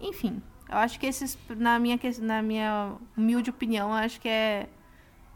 Enfim, eu acho que esses, na minha, na minha humilde opinião, acho que é,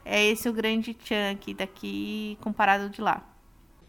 é esse o grande chunk daqui comparado de lá.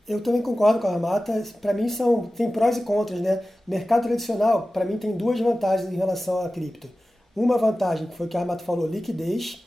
Eu também concordo com a Mata. Para mim são tem prós e contras, né? Mercado tradicional, para mim tem duas vantagens em relação à cripto. Uma vantagem, que foi que a Armato falou, liquidez.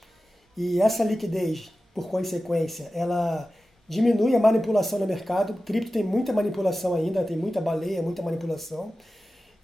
E essa liquidez, por consequência, ela diminui a manipulação no mercado. O cripto tem muita manipulação ainda, tem muita baleia, muita manipulação.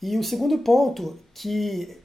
E o segundo ponto, que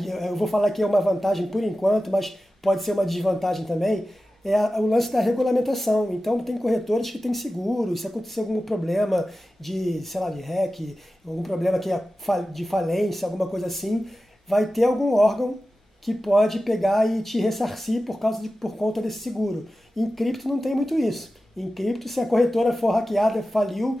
eu vou falar que é uma vantagem por enquanto, mas pode ser uma desvantagem também, é o lance da regulamentação. Então, tem corretores que têm seguro, se acontecer algum problema de, sei lá, de hack, algum problema que é de falência, alguma coisa assim, vai ter algum órgão que pode pegar e te ressarcir por causa de por conta desse seguro. Em cripto não tem muito isso. Em cripto, se a corretora for hackeada, faliu,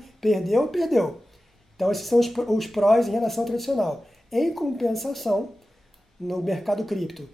perdeu, perdeu. Então esses são os, os prós em relação ao tradicional. Em compensação, no mercado cripto,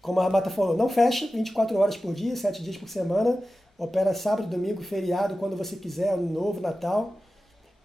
como a Ramata falou, não fecha 24 horas por dia, 7 dias por semana, opera sábado, domingo, feriado, quando você quiser, ano novo, Natal,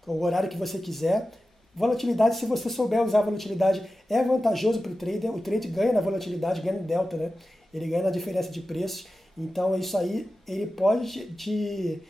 o horário que você quiser. Volatilidade, se você souber usar a volatilidade, é vantajoso para o trader. O trade ganha na volatilidade, ganha no delta, né? Ele ganha na diferença de preços. Então, isso aí, ele pode te,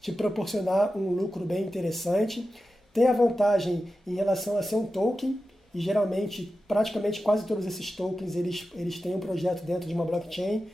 te proporcionar um lucro bem interessante. Tem a vantagem em relação a ser um token, e geralmente, praticamente quase todos esses tokens, eles, eles têm um projeto dentro de uma blockchain,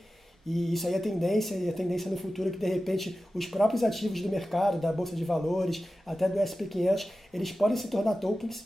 e isso aí é tendência, e a tendência no futuro é que de repente os próprios ativos do mercado, da Bolsa de Valores, até do SP500, eles podem se tornar tokens,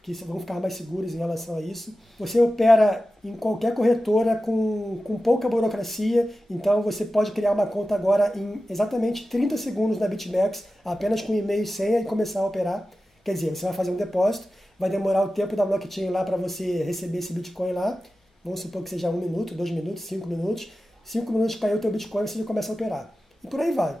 que vão ficar mais seguros em relação a isso. Você opera em qualquer corretora com, com pouca burocracia, então você pode criar uma conta agora em exatamente 30 segundos na BitMEX, apenas com e-mail e senha e começar a operar. Quer dizer, você vai fazer um depósito, vai demorar o tempo da blockchain lá para você receber esse Bitcoin lá, vamos supor que seja um minuto, dois minutos, cinco minutos, 5 minutos caiu o teu Bitcoin, você já começa a operar. e por aí vai.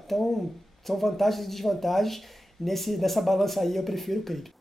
Então, são vantagens e desvantagens. Nesse, nessa balança aí, eu prefiro cripto.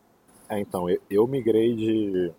É, então, eu, eu migrei de,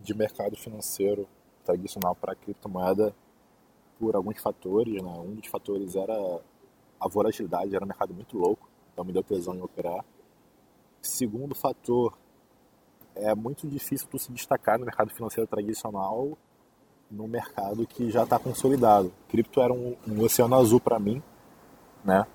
de mercado financeiro tradicional para criptomoeda por alguns fatores. Né? Um dos fatores era a volatilidade, era um mercado muito louco, então me deu tesão em operar. Segundo fator, é muito difícil tu se destacar no mercado financeiro tradicional no mercado que já está consolidado. Cripto era um, um oceano azul para mim, né?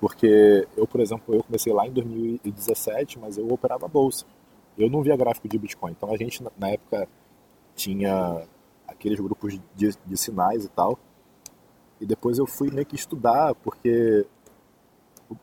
Porque eu, por exemplo, eu comecei lá em 2017, mas eu operava bolsa. Eu não via gráfico de Bitcoin. Então a gente, na época, tinha aqueles grupos de, de sinais e tal. E depois eu fui meio que estudar, porque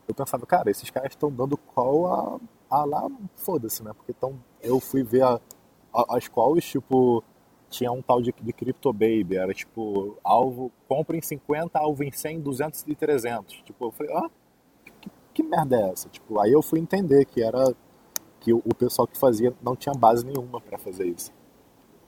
eu pensava, cara, esses caras estão dando call a, a lá, foda-se, né? Porque tão, eu fui ver a, a, as calls, tipo, tinha um tal de, de Crypto Baby, era tipo, alvo, compra em 50, alvo em 100, 200 e 300. Tipo, eu falei, ah, que, que merda é essa? Tipo, aí eu fui entender que era que o, o pessoal que fazia não tinha base nenhuma para fazer isso.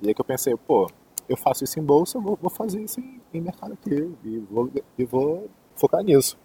E aí que eu pensei, pô, eu faço isso em bolsa, eu vou, vou fazer isso em, em mercado aqui e vou, e vou focar nisso.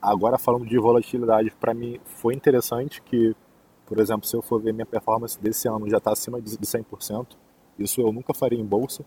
Agora, falando de volatilidade, para mim foi interessante que, por exemplo, se eu for ver minha performance desse ano já está acima de 100%. Isso eu nunca faria em bolsa,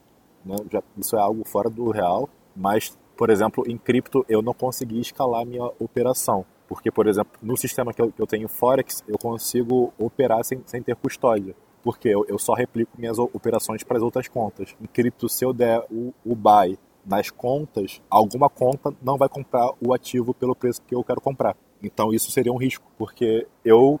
né? já, isso é algo fora do real. Mas, por exemplo, em cripto eu não consegui escalar minha operação. Porque, por exemplo, no sistema que eu, que eu tenho Forex, eu consigo operar sem, sem ter custódia porque eu, eu só replico minhas operações para as outras contas. Em cripto, se eu der o, o buy nas contas, alguma conta não vai comprar o ativo pelo preço que eu quero comprar. Então isso seria um risco, porque eu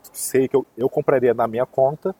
sei que eu, eu compraria na minha conta,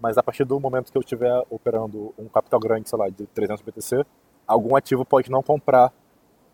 mas a partir do momento que eu estiver operando um capital grande, sei lá, de 300 BTC, algum ativo pode não comprar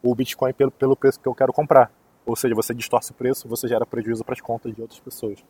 o Bitcoin pelo, pelo preço que eu quero comprar. Ou seja, você distorce o preço, você gera prejuízo para as contas de outras pessoas.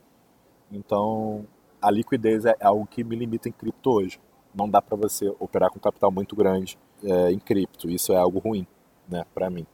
Então, a liquidez é algo que me limita em cripto hoje. Não dá para você operar com capital muito grande é, em cripto. Isso é algo ruim, né, para mim.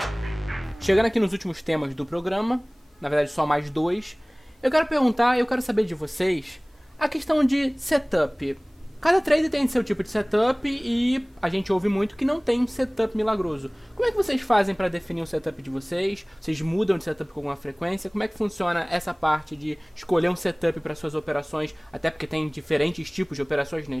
Chegando aqui nos últimos temas do programa, na verdade só mais dois, eu quero perguntar, eu quero saber de vocês a questão de setup. Cada trader tem seu tipo de setup e a gente ouve muito que não tem um setup milagroso. Como é que vocês fazem para definir o setup de vocês? Vocês mudam de setup com alguma frequência? Como é que funciona essa parte de escolher um setup para suas operações? Até porque tem diferentes tipos de operações, né?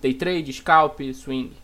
Day trade, scalp, swing.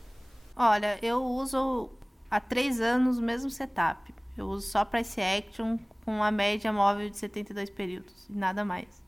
Olha, eu uso há três anos o mesmo setup. Eu uso só price action com uma média móvel de 72 períodos e nada mais.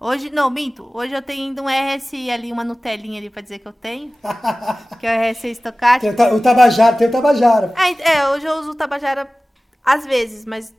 Hoje, não, minto. Hoje eu tenho ainda um RSI ali, uma Nutelinha ali pra dizer que eu tenho. que é o RSI estocástico. Tem o, Tabajara, tem o Tabajara. Ah, é, hoje eu uso o Tabajara às vezes, mas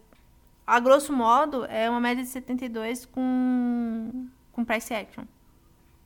a grosso modo é uma média de 72 com, com price action.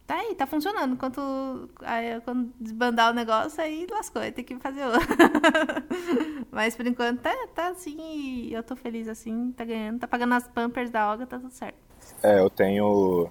Tá aí, tá funcionando. Enquanto aí, quando desbandar o negócio, aí lascou, aí tem que fazer outro. mas por enquanto tá, tá assim eu tô feliz assim, tá ganhando, tá pagando as pampers da Olga, tá tudo certo. É, eu tenho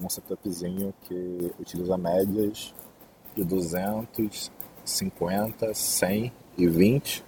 um setupzinho que utiliza médias de 200, 50, 100 e 20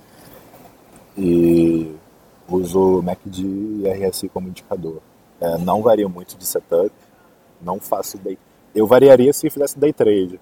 e uso o MACD e RSI como indicador. É, não varia muito de setup, não faço day... Eu variaria se fizesse day trade,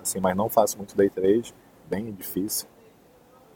assim, mas não faço muito day trade, bem difícil.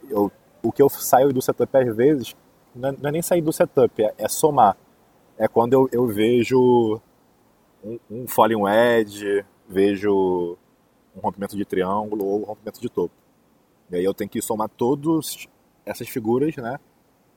Eu, o que eu saio do setup às vezes, não é, não é nem sair do setup, é, é somar é quando eu, eu vejo um, um falling wedge, vejo um rompimento de triângulo ou um rompimento de topo. E aí eu tenho que somar todas essas figuras, né,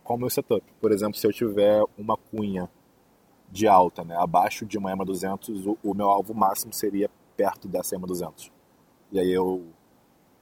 com o meu setup. Por exemplo, se eu tiver uma cunha de alta, né, abaixo de uma EMA 200, o, o meu alvo máximo seria perto dessa EMA 200. E aí eu,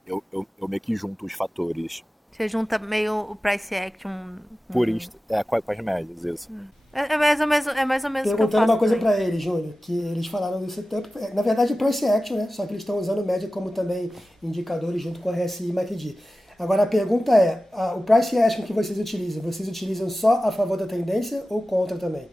eu, eu, eu meio que junto os fatores. Você junta meio o price action. Por isso, é, com, as médias, isso. Hum. É, é, mais ou menos, é mais ou menos Perguntando uma coisa para eles, Júnior, que eles falaram do setup, é, na verdade price action, né? Só que eles estão usando média como também indicadores junto com a RSI e MACD. Agora a pergunta é, a, o price action que vocês utilizam, vocês utilizam só a favor da tendência ou contra também?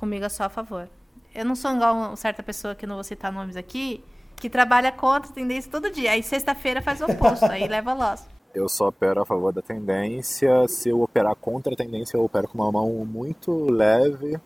Comigo é só a favor. Eu não sou igual uma certa pessoa que não vou citar nomes aqui, que trabalha contra a tendência todo dia. Aí sexta-feira faz o oposto, aí leva loss eu só opero a favor da tendência. Se eu operar contra a tendência, eu opero com uma mão muito leve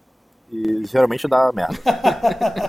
e geralmente dá merda.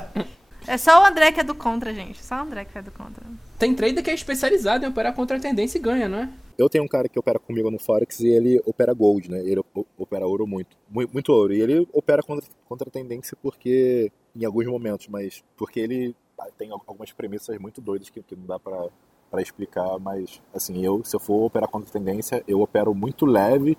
é só o André que é do contra, gente. Só o André que é do contra. tem trader que é especializado em operar contra a tendência e ganha, não é? Eu tenho um cara que opera comigo no Forex e ele opera gold, né? Ele opera ouro muito, muito ouro. E ele opera contra, contra a tendência porque, em alguns momentos, mas porque ele tem algumas premissas muito doidas que, que não dá para para explicar, mas assim, eu, se eu for operar contra a tendência, eu opero muito leve,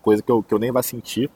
coisa que eu, que eu nem vai sentir,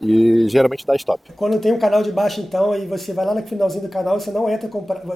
e geralmente dá stop. Quando tem um canal de baixo, então, e você vai lá no finalzinho do canal, você não entra,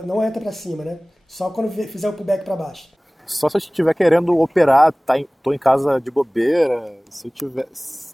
não entra para cima, né? Só quando fizer o pullback para baixo. Só se eu estiver querendo operar, tá em, tô em casa de bobeira, se eu tiver.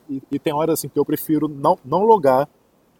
E, e, tem horas assim que eu prefiro não, não logar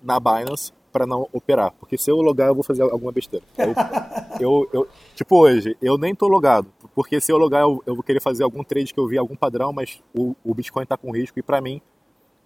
na Binance para não operar. Porque se eu logar, eu vou fazer alguma besteira. Eu, eu, eu, tipo hoje, eu nem tô logado. Porque se eu logar, eu, eu, vou querer fazer algum trade que eu vi algum padrão, mas o, o Bitcoin tá com risco. E para mim,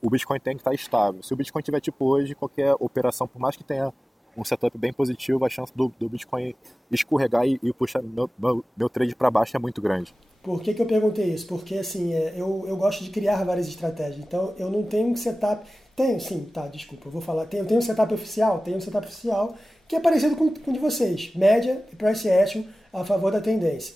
o Bitcoin tem que estar tá estável. Se o Bitcoin tiver tipo hoje, qualquer operação, por mais que tenha um setup bem positivo, a chance do, do Bitcoin escorregar e, e puxar meu, meu, meu trade para baixo é muito grande. Por que, que eu perguntei isso? Porque assim, é, eu, eu gosto de criar várias estratégias. Então eu não tenho um setup. Tenho, sim, tá, desculpa, eu vou falar. Tenho, tenho um setup oficial, tenho um setup oficial que é parecido com, com o de vocês. Média e price action a favor da tendência.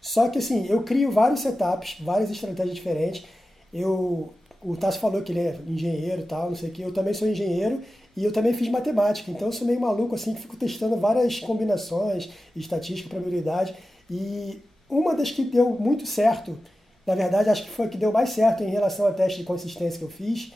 Só que assim, eu crio vários setups, várias estratégias diferentes. Eu, o Tassi falou que ele é engenheiro e tal, não sei o que. Eu também sou engenheiro e eu também fiz matemática, então eu sou meio maluco assim, que fico testando várias combinações, estatística, probabilidade. E uma das que deu muito certo, na verdade acho que foi a que deu mais certo em relação ao teste de consistência que eu fiz,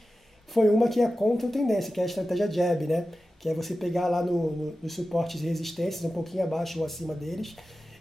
foi uma que é contra a tendência, que é a estratégia jab, né? Que é você pegar lá no, no, nos suportes e resistências, um pouquinho abaixo ou acima deles,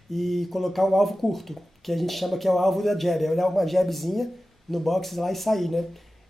e colocar um alvo curto, que a gente chama que é o alvo da jab. É olhar uma jabzinha no box lá e sair, né?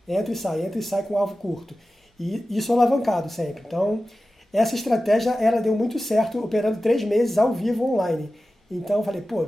Entra e sai, entra e sai com um alvo curto. E isso alavancado sempre. Então, essa estratégia ela deu muito certo operando três meses ao vivo online. Então eu falei, pô,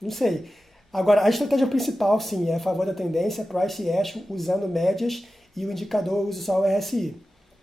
não sei. Agora, a estratégia principal, sim, é a favor da tendência, price action, usando médias e o indicador usa só o RSI.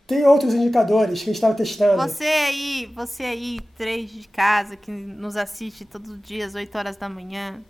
Tem outros indicadores que a gente estava testando. Você aí, você aí, três de casa, que nos assiste todos os dias, 8 horas da manhã.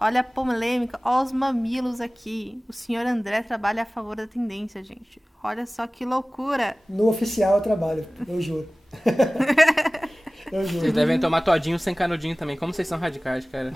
Olha a polêmica, olha os mamilos aqui. O senhor André trabalha a favor da tendência, gente. Olha só que loucura. No oficial eu trabalho, eu juro. eu juro. Vocês devem tomar todinho sem canudinho também. Como vocês são radicais, cara.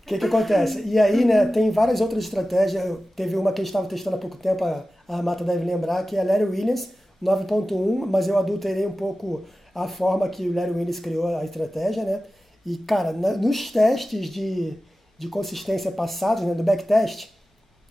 O que, que acontece? E aí, né, tem várias outras estratégias. Teve uma que a gente estava testando há pouco tempo, a, a Mata deve lembrar, que é a Larry Williams 9.1, mas eu adulterei um pouco a forma que o Larry Williams criou a estratégia, né? E, cara, na, nos testes de, de consistência passados, né, do backtest,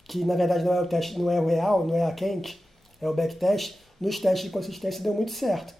que na verdade não é o teste, não é o real, não é a quente, é o backtest, nos testes de consistência deu muito certo.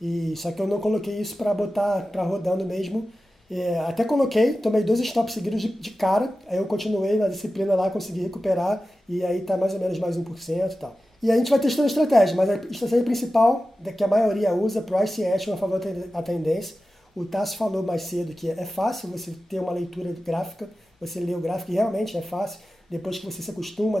E só que eu não coloquei isso para botar para rodando mesmo. É, até coloquei, tomei dois stops seguidos de, de, cara, aí eu continuei na disciplina lá, consegui recuperar e aí tá mais ou menos mais 1% e tal. E a gente vai testando estratégia, mas a estratégia principal, que a maioria usa, price action a favor da tendência. O Tassi falou mais cedo que é fácil você ter uma leitura gráfica, você lê o gráfico e realmente é fácil depois que você se acostuma,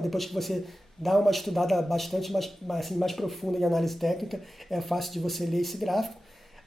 depois que você dá uma estudada bastante mais, assim, mais profunda em análise técnica, é fácil de você ler esse gráfico.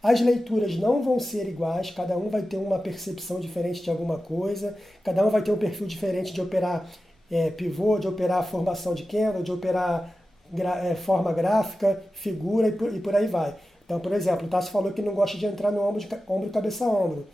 As leituras não vão ser iguais, cada um vai ter uma percepção diferente de alguma coisa, cada um vai ter um perfil diferente de operar é, pivô, de operar formação de candle, de operar é, forma gráfica, figura e por, e por, aí vai. Então, por exemplo, o Tassi falou que não gosta de entrar no ombro, de, ombro cabeça a ombro.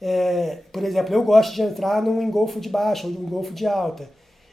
É, por exemplo, eu gosto de entrar num engolfo de baixa ou num engolfo de alta.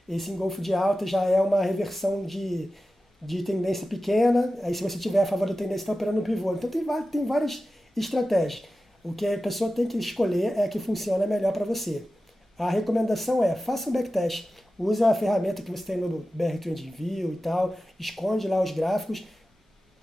Esse engolfo de alta já é uma reversão de, de tendência pequena. Aí, se você tiver a favor da tendência, está operando no pivô. Então, tem, tem várias estratégias. O que a pessoa tem que escolher é a que funciona melhor para você. A recomendação é, faça um backtest. Usa a ferramenta que você tem no BR View e tal, esconde lá os gráficos,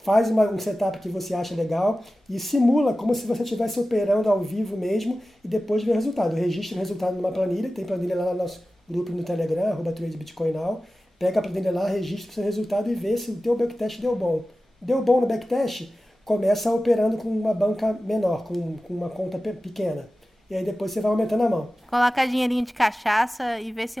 faz uma, um setup que você acha legal e simula como se você estivesse operando ao vivo mesmo e depois vê o resultado. Registra o resultado numa planilha, tem planilha lá no nosso grupo no Telegram, arroba TradeBitcoinNow, pega a planilha lá, registra o seu resultado e vê se o teu backtest deu bom. Deu bom no backtest, começa operando com uma banca menor, com, com uma conta pequena. E aí depois você vai aumentando a mão. Coloca dinheirinho de cachaça e vê se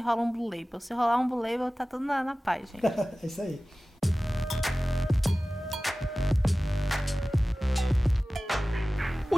rola um Blue Label. Se rolar um Blue Label, tá tudo na, na paz, gente. é isso aí.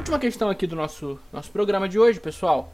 Última questão aqui do nosso, nosso programa de hoje, pessoal.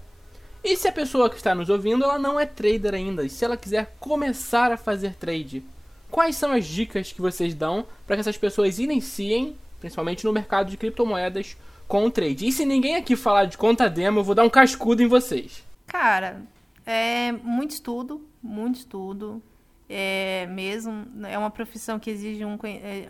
E se a pessoa que está nos ouvindo ela não é trader ainda, e se ela quiser começar a fazer trade, quais são as dicas que vocês dão para que essas pessoas iniciem, principalmente no mercado de criptomoedas, com o trade. E se ninguém aqui falar de conta demo, eu vou dar um cascudo em vocês. Cara, é muito estudo, muito estudo. É mesmo. É uma profissão que exige um, é.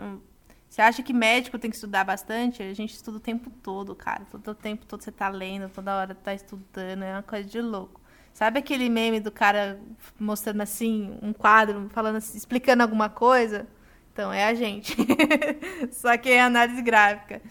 Você acha que médico tem que estudar bastante? A gente estuda o tempo todo, cara. Todo o tempo todo você tá lendo, toda hora tá estudando. É uma coisa de louco. Sabe aquele meme do cara mostrando assim, um quadro, falando assim, explicando alguma coisa? Então, é a gente. Só que é análise gráfica.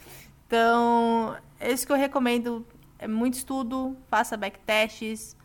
Então, é isso que eu recomendo. É muito estudo, faça backtests,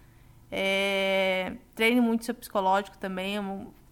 é, treine muito seu psicológico também,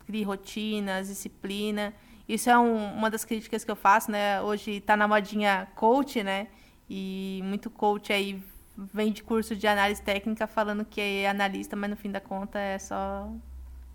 crie rotinas, disciplina. Isso é um, uma das críticas que eu faço, né? Hoje está na modinha coach, né? E muito coach aí vem de curso de análise técnica falando que é analista, mas no fim da conta é só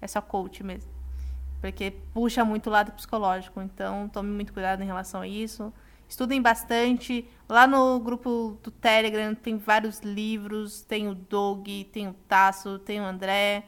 é só coach mesmo. Porque puxa muito o lado psicológico. Então, tome muito cuidado em relação a isso. Estudem bastante. Lá no grupo do Telegram tem vários livros. Tem o Doug, tem o Tasso, tem o André.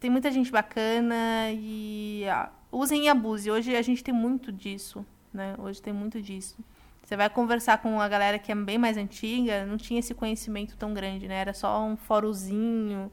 Tem muita gente bacana e ah, usem e abusem. Hoje a gente tem muito disso, né? Hoje tem muito disso. Você vai conversar com a galera que é bem mais antiga, não tinha esse conhecimento tão grande, né? Era só um forozinho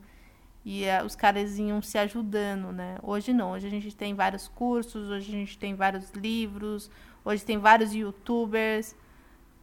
e uh, os caras iam se ajudando, né? Hoje não, hoje a gente tem vários cursos, hoje a gente tem vários livros, hoje tem vários youtubers.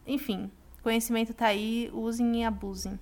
Enfim, conhecimento tá aí, usem e abusem.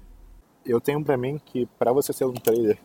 Eu tenho para mim que para você ser um trader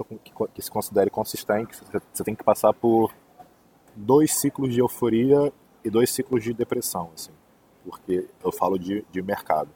que se considere consistente, você tem que passar por dois ciclos de euforia e dois ciclos de depressão, assim porque eu falo de, de mercado.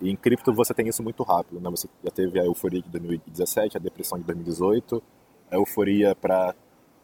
E em cripto você tem isso muito rápido, né? Você já teve a euforia de 2017, a depressão de 2018, a euforia para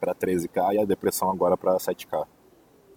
13k e a depressão agora para 7k,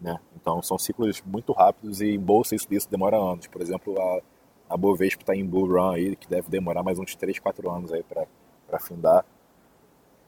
né? Então são ciclos muito rápidos e em bolsa isso, isso demora anos. Por exemplo, a, a Bovespa está em bull run aí, que deve demorar mais uns 3, 4 anos aí para afundar.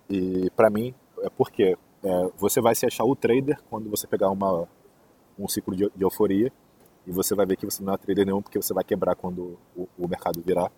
E para mim, é porque é, você vai se achar o trader quando você pegar uma, um ciclo de, de euforia e você vai ver que você não é trader nenhum porque você vai quebrar quando o, o mercado virar.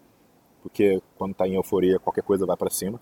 Porque quando está em euforia, qualquer coisa vai para cima.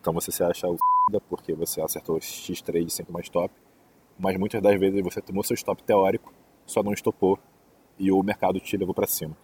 Então você se acha o f... porque você acertou X trade sempre mais top. Mas muitas das vezes você tomou seu stop teórico, só não estopou e o mercado te levou para cima.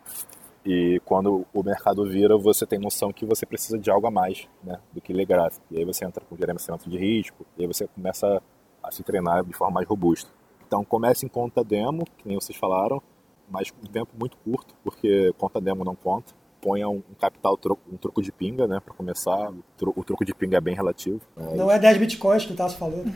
E quando o mercado vira, você tem noção que você precisa de algo a mais né, do que ler gráfico. E aí você entra com gerenciamento de risco, e aí você começa a se treinar de forma mais robusta. Então comece em conta demo, que nem vocês falaram, mas com um tempo muito curto, porque conta demo não conta. Ponha um, capital, um troco de pinga, né, para começar. O, troco de pinga é bem relativo. Né? Não é 10 bitcoins que o Tasso falou.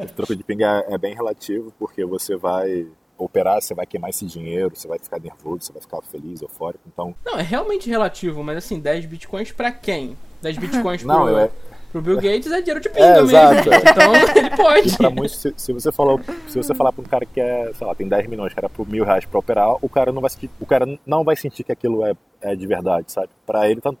o troco de pinga é, é bem relativo, porque você vai operar, você vai queimar esse dinheiro, você vai ficar nervoso, você vai ficar feliz, eufórico, então... Não, é realmente relativo, mas assim, 10 bitcoins para quem? 10 bitcoins não, pro... É, Pro Bill Gates é dinheiro de pinga é, mesmo. Exato. Então ele pode. Pra muitos, se, se, você falou, se você falar pra um cara que é, sei lá, tem 10 milhões, era por mil reais pra operar, o cara não vai sentir, o cara não vai sentir que aquilo é, é de verdade, sabe? Pra ele, tanto,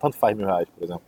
tanto faz mil reais, por exemplo.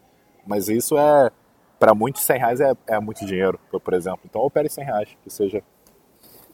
Mas isso é, pra muitos, 100 reais é, é muito dinheiro, por exemplo. Então opere 100 reais, que seja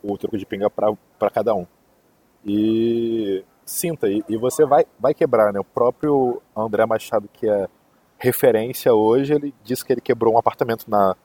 o troco de pinga pra cada um. E sinta, e, e você vai, vai quebrar, né? O próprio André Machado, que é referência hoje, ele disse que ele quebrou um apartamento na,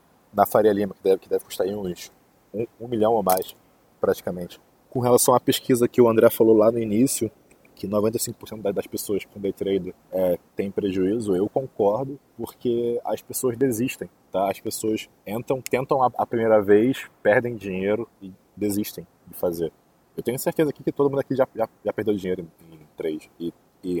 na Faria Lima, que deve, que deve custar uns um, um milhão ou mais, praticamente. Com relação à pesquisa que o André falou lá no início, que 95% das pessoas com day trade é, tem prejuízo, eu concordo, porque as pessoas desistem, tá? As pessoas entram, tentam a, a primeira vez, perdem dinheiro e desistem de fazer. Eu tenho certeza aqui que todo mundo aqui já, já, já perdeu dinheiro em, em trade. E e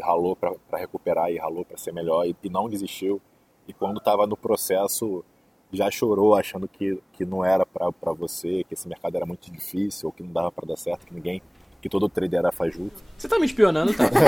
ralou para recuperar e ralou para ser melhor e, e, não desistiu. E quando estava no processo, já chorou achando que, que não era para você, que esse mercado era muito difícil, ou que não dava para dar certo, que ninguém, que todo trader era fajuto. Você tá me espionando, tá?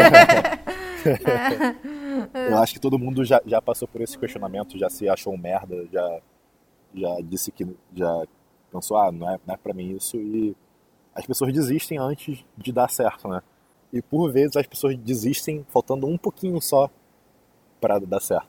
Eu acho que todo mundo já, já passou por esse questionamento, já se achou um merda, já, já disse que já pensou, ah, não é, não é para mim isso, e as pessoas desistem antes de dar certo, né? E por vezes as pessoas desistem faltando um pouquinho só para dar certo.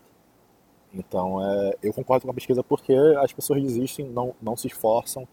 Então é, eu concordo com a pesquisa porque as pessoas desistem, não, não se esforçam.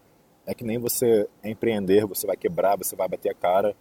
É que nem você empreender, você vai quebrar, você vai bater a cara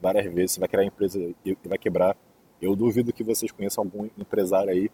várias vezes, você vai criar empresa e vai quebrar. Eu duvido que vocês conheçam algum empresário aí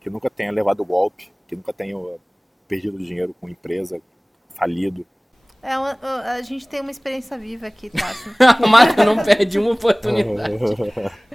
que nunca tenha levado golpe, que nunca tenha perdido dinheiro com empresa, falido. É uma- a gente tem uma experiência viva aqui, tá? A marca não perde uma oportunidade.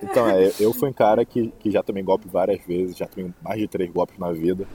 então, é, eu fui um cara que, que já tomei golpe várias vezes, já tomei mais de três golpes na vida.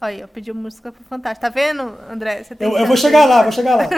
Olha, eu pedi música pro Fantástico. Tá vendo, André? Você tem Eu, eu vou chegar lá, vou chegar lá.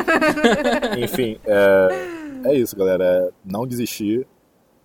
Enfim, é, é isso, galera. É não desistir.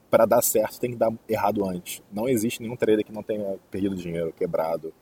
Pra dar certo, tem que dar errado antes. Não existe nenhum trader que não tenha perdido dinheiro, quebrado,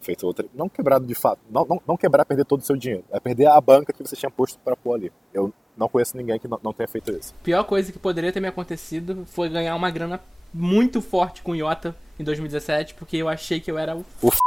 feito outra. Não quebrado de fato. Não, não, não quebrar, perder todo o seu dinheiro. É perder a banca que você tinha posto pra pôr ali. Eu não conheço ninguém que não, não tenha feito isso. pior coisa que poderia ter me acontecido foi ganhar uma grana muito forte com o Iota em 2017, porque eu achei que eu era o O f.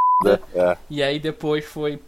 É. E aí depois foi.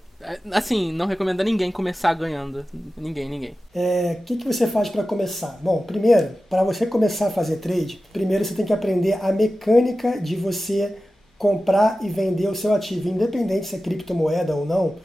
Assim, não recomendo a ninguém começar ganhando. Ninguém, ninguém. É, O que, que você faz para começar? Bom, primeiro, para você começar a fazer trade, primeiro você tem que aprender a mecânica de você comprar e vender o seu ativo, independente se é criptomoeda ou não.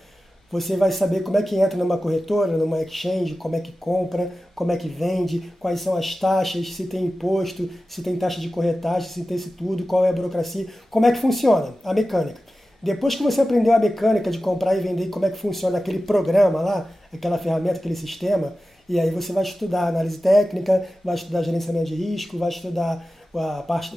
Você vai saber como é que entra numa corretora, numa exchange, como é que compra, como é que vende, quais são as taxas, se tem imposto, se tem taxa de corretagem, se tem isso tudo, qual é a burocracia, como é que funciona a mecânica. Depois que você aprendeu a mecânica de comprar e vender, como é que funciona aquele programa lá, aquela ferramenta, aquele sistema, e aí você vai estudar análise técnica, vai estudar gerenciamento de risco, vai estudar a parte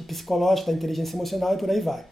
psicológica, da inteligência emocional e por aí vai.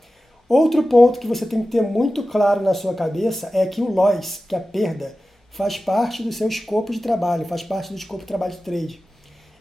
Outro ponto que você tem que ter muito claro na sua cabeça é que o loss, que é a perda, faz parte do seu escopo de trabalho, faz parte do escopo de trabalho de trade.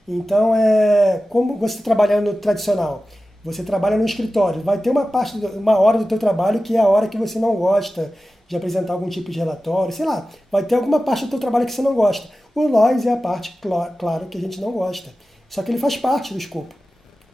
Então, é como você trabalhando no tradicional, você trabalha no escritório, vai ter uma parte, uma hora do teu trabalho que é a hora que você não gosta de apresentar algum tipo de relatório, sei lá, vai ter alguma parte do teu trabalho que você não gosta. O loss é a parte, cla- claro, que a gente não gosta. Só que ele faz parte do escopo.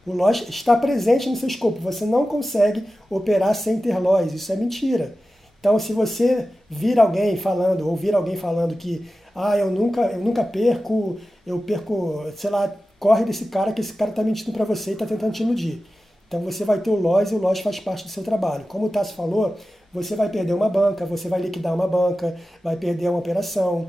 O loss está presente no seu escopo. Você não consegue operar sem ter loss. Isso é mentira. Então, se você vir alguém falando, ouvir alguém falando que ah, eu nunca, eu nunca perco, eu perco, sei lá, corre desse cara que esse cara está mentindo para você e está tentando te iludir. Então você vai ter o loss e o loss faz parte do seu trabalho. Como o Tassi falou, você vai perder uma banca, você vai liquidar uma banca, vai perder uma operação.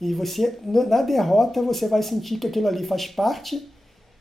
E você, na derrota, você vai sentir que aquilo ali faz parte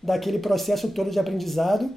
daquele processo todo de aprendizado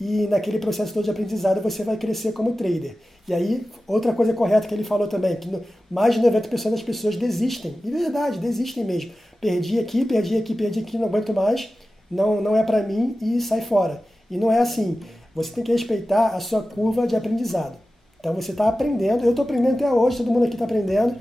e naquele processo todo de aprendizado você vai crescer como trader. E aí, outra coisa correta que ele falou também, que mais de 90% das pessoas desistem. E verdade, desistem mesmo. Perdi aqui, perdi aqui, perdi aqui, não aguento mais, não, não é para mim e sai fora. E não é assim. Você tem que respeitar a sua curva de aprendizado. Então você está aprendendo, eu estou aprendendo até hoje, todo mundo aqui está aprendendo,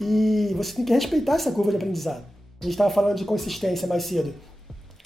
e você tem que respeitar essa curva de aprendizado. A gente estava falando de consistência mais cedo.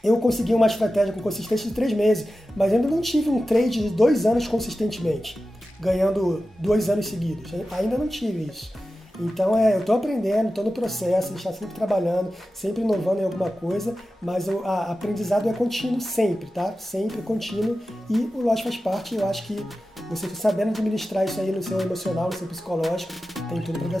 Eu consegui uma estratégia com consistência de três meses, mas ainda não tive um trade de dois anos consistentemente, ganhando dois anos seguidos. Ainda não tive isso. Então é, eu estou aprendendo, estou no processo, a gente está sempre trabalhando, sempre inovando em alguma coisa, mas o aprendizado é contínuo sempre, tá? Sempre contínuo e o loss faz parte. Eu acho que você sabendo administrar isso aí no seu emocional, no seu psicológico, tem tudo para dar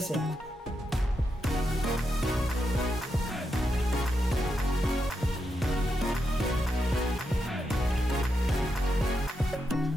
certo.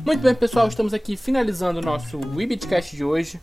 Muito bem, pessoal, estamos aqui finalizando o nosso Webitcast de hoje.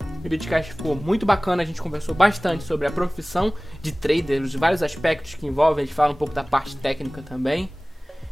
O Webitcast ficou muito bacana, a gente conversou bastante sobre a profissão de trader, os vários aspectos que envolvem, a gente fala um pouco da parte técnica também.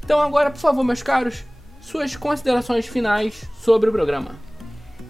Então agora, por favor, meus caros, suas considerações finais sobre o programa.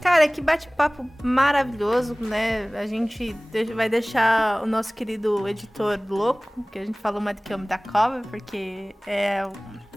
Cara, que bate-papo maravilhoso, né? A gente vai deixar o nosso querido editor louco, que a gente falou mais do que homem da cova, porque é,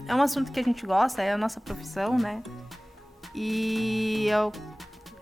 é um assunto que a gente gosta, é a nossa profissão, né? E eu,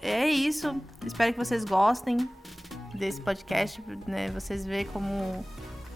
é isso. Espero que vocês gostem desse podcast, né? Vocês veem como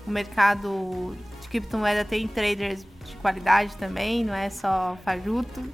o mercado de criptomoeda tem traders de qualidade também, não é só fajuto.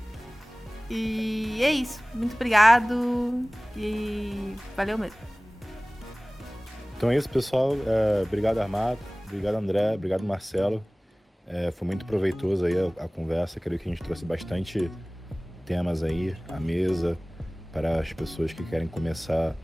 E é isso. Muito obrigado. E valeu mesmo. Então é isso, pessoal. É, obrigado, Armado. Obrigado, André. Obrigado, Marcelo. É, foi muito proveitoso aí a, a conversa. Creio que a gente trouxe bastante temas aí à mesa para as pessoas que querem começar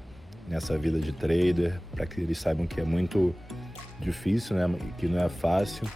nessa vida de trader, para que eles saibam que é muito difícil, né? Que não é fácil,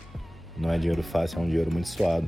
não é dinheiro fácil, é um dinheiro muito suado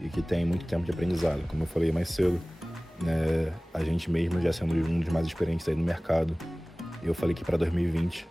e que tem muito tempo de aprendizado. Como eu falei mais cedo, né? A gente mesmo já sendo um dos mais experientes aí no mercado, eu falei que para 2020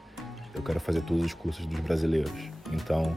eu quero fazer todos os cursos dos brasileiros. Então,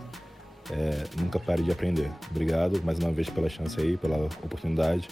é, nunca pare de aprender. Obrigado mais uma vez pela chance aí, pela oportunidade.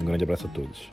Um grande abraço a todos.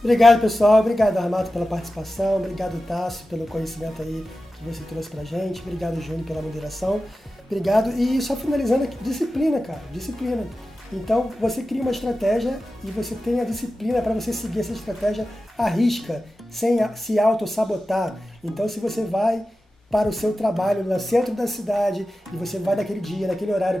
Obrigado, pessoal. Obrigado, Armato, pela participação. Obrigado, Tássio, pelo conhecimento aí que você trouxe pra gente. Obrigado, Júnior, pela moderação. Obrigado. E só finalizando aqui, disciplina, cara. Disciplina. Então, você cria uma estratégia e você tem a disciplina para você seguir essa estratégia à risca, sem se auto-sabotar. Então, se você vai para o seu trabalho no centro da cidade e você vai naquele dia, naquele horário,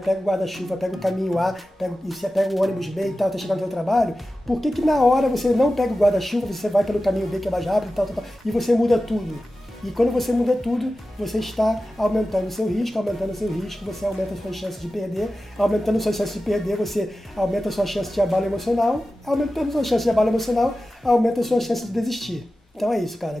pega o guarda-chuva, pega o caminho A, pega, e você pega o ônibus B e tal, até chegar no seu trabalho, por que, que na hora você não pega o guarda-chuva, você vai pelo caminho B que é mais rápido e tal, tal, tal, e você muda tudo? E quando você muda tudo, você está aumentando o seu risco, aumentando o seu risco, você aumenta as suas chances de perder, aumentando as suas chances de perder, você aumenta a sua chance de abalo emocional, aumentando a sua chance de abalo emocional, aumenta a sua chance de desistir. Então é isso, cara.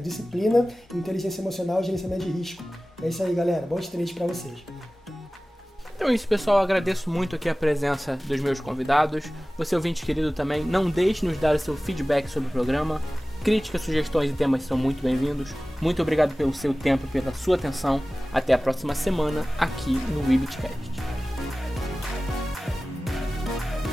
Disciplina, inteligência emocional gerenciamento de risco. É isso aí, galera. Bons trades para vocês. Então é isso, pessoal. Eu agradeço muito aqui a presença dos meus convidados. Você, ouvinte querido, também, não deixe de nos dar o seu feedback sobre o programa. Críticas, sugestões e temas são muito bem-vindos. Muito obrigado pelo seu tempo e pela sua atenção. Até a próxima semana aqui no Webitcast.